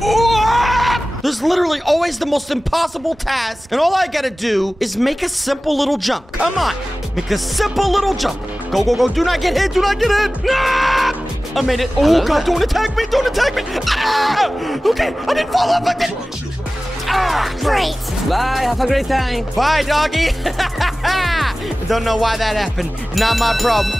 Ah! There's literally always the most impossible task, and all I gotta do is make a simple little jump. Come on, make a simple little jump. Go, go, go. Do not get hit. Do not get hit. Ah! I made it. Oh, God, don't attack me. Don't attack me. Ah! Okay, I didn't fall off. I didn't. Ah! Great. Bye. Have a great time. Bye, doggy. I don't know why that happened. Not my problem.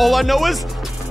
All I know is.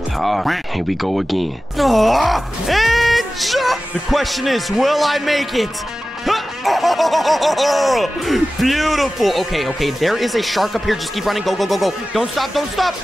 Ah, here we go again. Oh, and jump! The question is, will I make it? Oh, beautiful. Okay, okay. There is a shark up here. Just keep running. Go, go, go, go. Don't stop. Don't stop.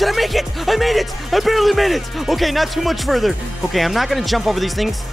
Did I make it? I made it. I barely made it. Okay, not too much further. Okay, I'm not going to jump over these things.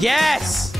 Yes.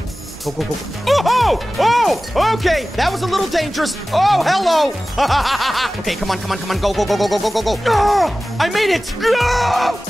Go, go, go. Oh, oh, okay. That was a little dangerous. Oh, hello. okay, come on, come on, come on. Go, go, go, go, go, go, go, go. Oh, I made it. No!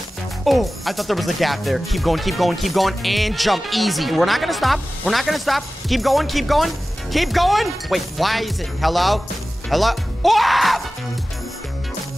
Oh, I thought there was a gap there. Keep going, keep going, keep going, and jump easy. We're not gonna stop. We're not gonna stop. Keep going, keep going, keep going. Wait, why is it? Hello? Hello? Oh!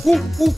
Ooh, ooh.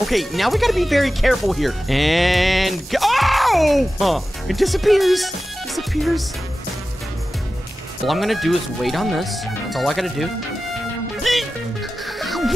Okay, now we gotta be very careful here. And go- oh! It disappears. Disappears. All I'm gonna do is wait on this. That's all I gotta do.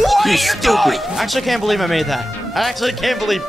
What are you doing? I actually can't believe I made that. I actually can't believe.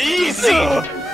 Easy.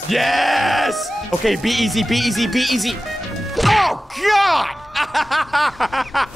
Yes. Okay, be easy. Be easy. Be easy. Oh God!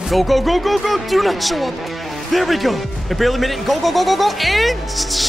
go go go go go! Do not show up. There we go. I barely made it. Go go go go go and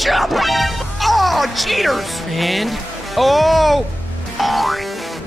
jump. Oh, cheaters! And oh.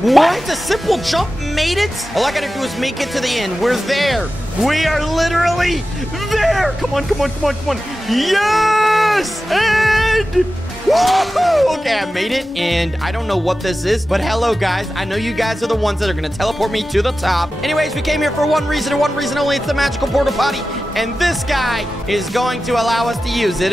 What? A simple jump made it? All I gotta do is make it to the end. We're there. We are literally there. Come on, come on, come on, come on. Yes! And Woohoo! Okay, I made it, and I don't know what this is, but hello, guys. I know you guys are the ones that are gonna teleport me to the top. Anyways, we came here for one reason and one reason only. It's the magical portal potty, and this guy is going to allow us to use it.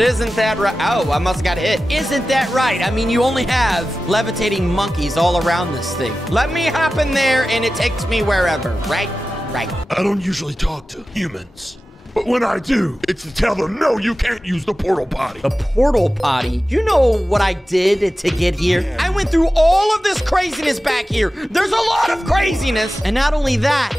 Isn't that right? Oh, I must have got hit. Isn't that right? I mean, you only have levitating monkeys all around this thing. Let me hop in there, and it takes me wherever, right? Right. I don't usually talk to humans. But when I do, it's to tell them, no, you can't use the portal potty. The portal potty. You know what I did to get here? I went through all of this craziness back here. There's a lot of craziness. And not only that,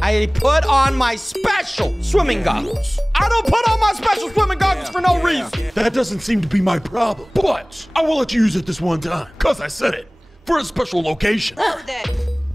I put on my special swimming goggles. I don't put on my special swimming goggles for no reason. That doesn't seem to be my problem. But I will let you use it this one time. Cause I said it. For a special location.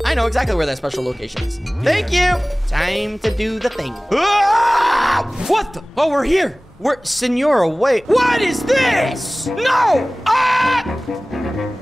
I know exactly where that special location is. Thank you. Time to do the thing. Ah! What the? Oh, we're here. We're, Senora, wait. What is this? No! Ah!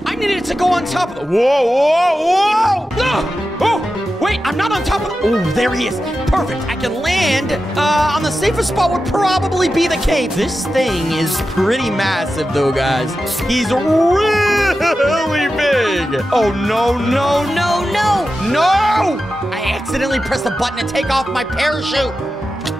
I needed to go on top of the. Whoa, whoa, whoa! No! Oh, wait, I'm not on top of. Oh, there he is. Perfect. I can land. Uh, on the safest spot would probably be the cave. This thing is pretty massive, though, guys. He's really big. Oh no, no, no, no, no! I accidentally pressed the button to take off my parachute.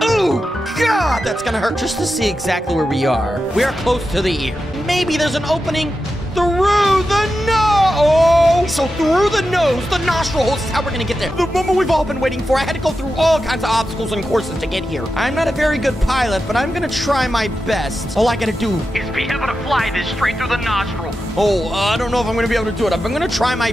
Ooh, God, that's gonna hurt. Just to see exactly where we are. We are close to the ear. Maybe there's an opening through the nose. Oh, so through the nose, the nostril holes is how we're gonna get there. The moment we've all been waiting for. I had to go through all kinds of obstacles and courses to get here. I'm not a very good pilot, but I'm gonna try my best. All I gotta do is be able to fly this straight through the nostril. Oh, uh, I don't know if I'm gonna be able to do it. I'm gonna try my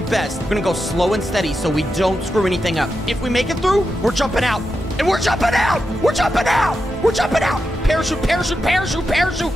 best. I'm gonna go slow and steady so we don't screw anything up. If we make it through, we're jumping out. And we're jumping out! We're jumping out! We're jumping out! Parachute, parachute, parachute, parachute!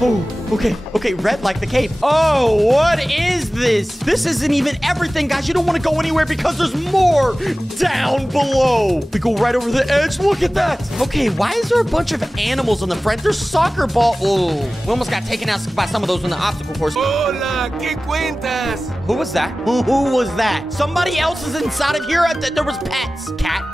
Oh, okay, okay, red like the cave. Oh, what is this? This isn't even everything, guys. You don't want to go anywhere because there's more down below. We go right over the edge. Look at that. Okay, why is there a bunch of animals on the front? There's soccer ball. Oh, we almost got taken out by some of those in the obstacle course. Hola, ¿qué cuentas? Who was that? Who, who was that? Somebody else is inside of here. Th- There was pets. Cat,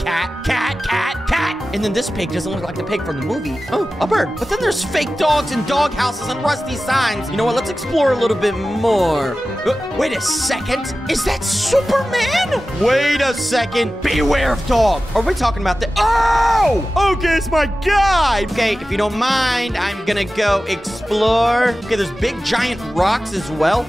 cat, cat, cat, cat. And then this pig doesn't look like the pig from the movie. Oh, a bird. But then there's fake dogs and dog houses and rusty signs. You know what? Let's explore a little bit more. Uh, wait a second. Is that Superman? Wait a second. Beware of dog. Are we talking about the... Oh! Okay, it's my guy. Okay, if you don't mind, I'm gonna go explore. Okay, there's big giant rocks as well.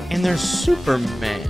And there's Superman.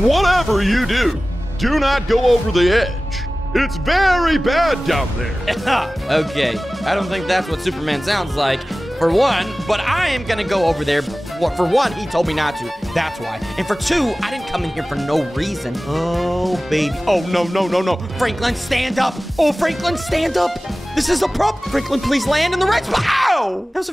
Whatever you do, do not go over the edge. It's very bad down there. okay, I don't think that's what Superman sounds like. For one, but I am gonna go over there. For one, he told me not to. That's why. And for two, I didn't come in here for no reason. Oh, baby. Oh, no, no, no, no. Franklin, stand up. Oh, Franklin, stand up. This is a prop. Franklin, please land in the right spot. Ow! That was a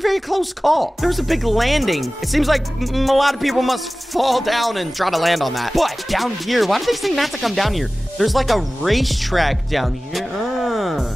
very close call. There was a big landing. It seems like a lot of people must fall down and try to land on that. But down here, why do they say not to come down here? There's like a racetrack down here.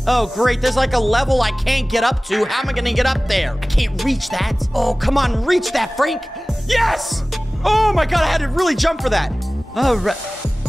Oh, great. There's like a level I can't get up to. How am I going to get up there? I can't reach that. Oh, come on. Reach that, Frank. Yes! Oh my god, I had to really jump for that. All right.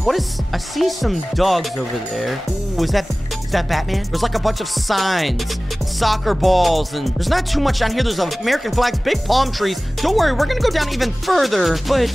What is... I see some dogs over there. Ooh, is that... Is that Batman? There's like a bunch of signs, soccer balls, and there's not too much down here. There's American flags, big palm trees. Don't worry, we're gonna go down even further, but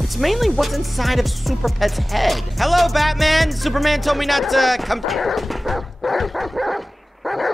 it's mainly what's inside of Super Pet's head. Hello, Batman. Superman told me not to come...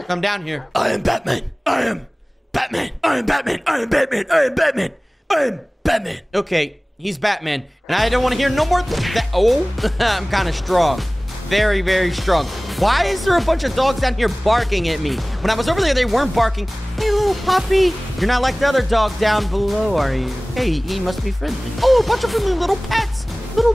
Come down here. I am Batman. I am Batman. I am Batman. I am Batman. I am Batman. I am Batman. Okay, he's Batman. And I don't want to hear no more th- that. Oh, I'm kind of strong. Very, very strong. Why is there a bunch of dogs down here barking at me? When I was over there, they weren't barking. Hey, little puppy. You're not like the other dog down below, are you? Hey, he must be friendly. Oh, a bunch of friendly little pets. Little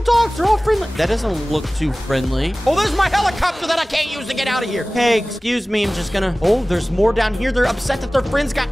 dogs, they're all friendly. That doesn't look too friendly. Oh, there's my helicopter that I can't use to get out of here. Hey, excuse me, I'm just gonna... Oh, there's more down here. They're upset that their friends got...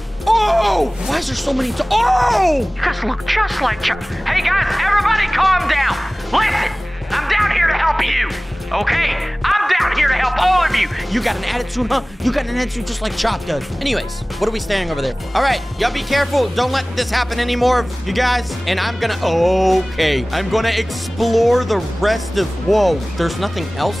Oh! Why is there so many... Oh! You guys look just like Chuck. Hey guys, everybody calm down. Listen, I'm down here to help you. Okay? I'm down here to help all of you. You got an attitude, huh? You got an attitude just like Chop does. Anyways, what are we standing over there for? All right, y'all be careful. Don't let this happen anymore, you guys. And I'm gonna, okay. I'm gonna explore the rest of, whoa, there's nothing else?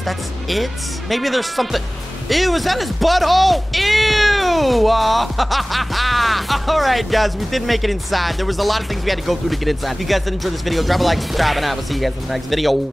That's it? Maybe there's something. Ew, is that his butthole? Ew. All right, guys, we did make it inside. There was a lot of things we had to go through to get inside. If you guys did enjoy this video, drop a like, subscribe, and I will see you guys in the next video.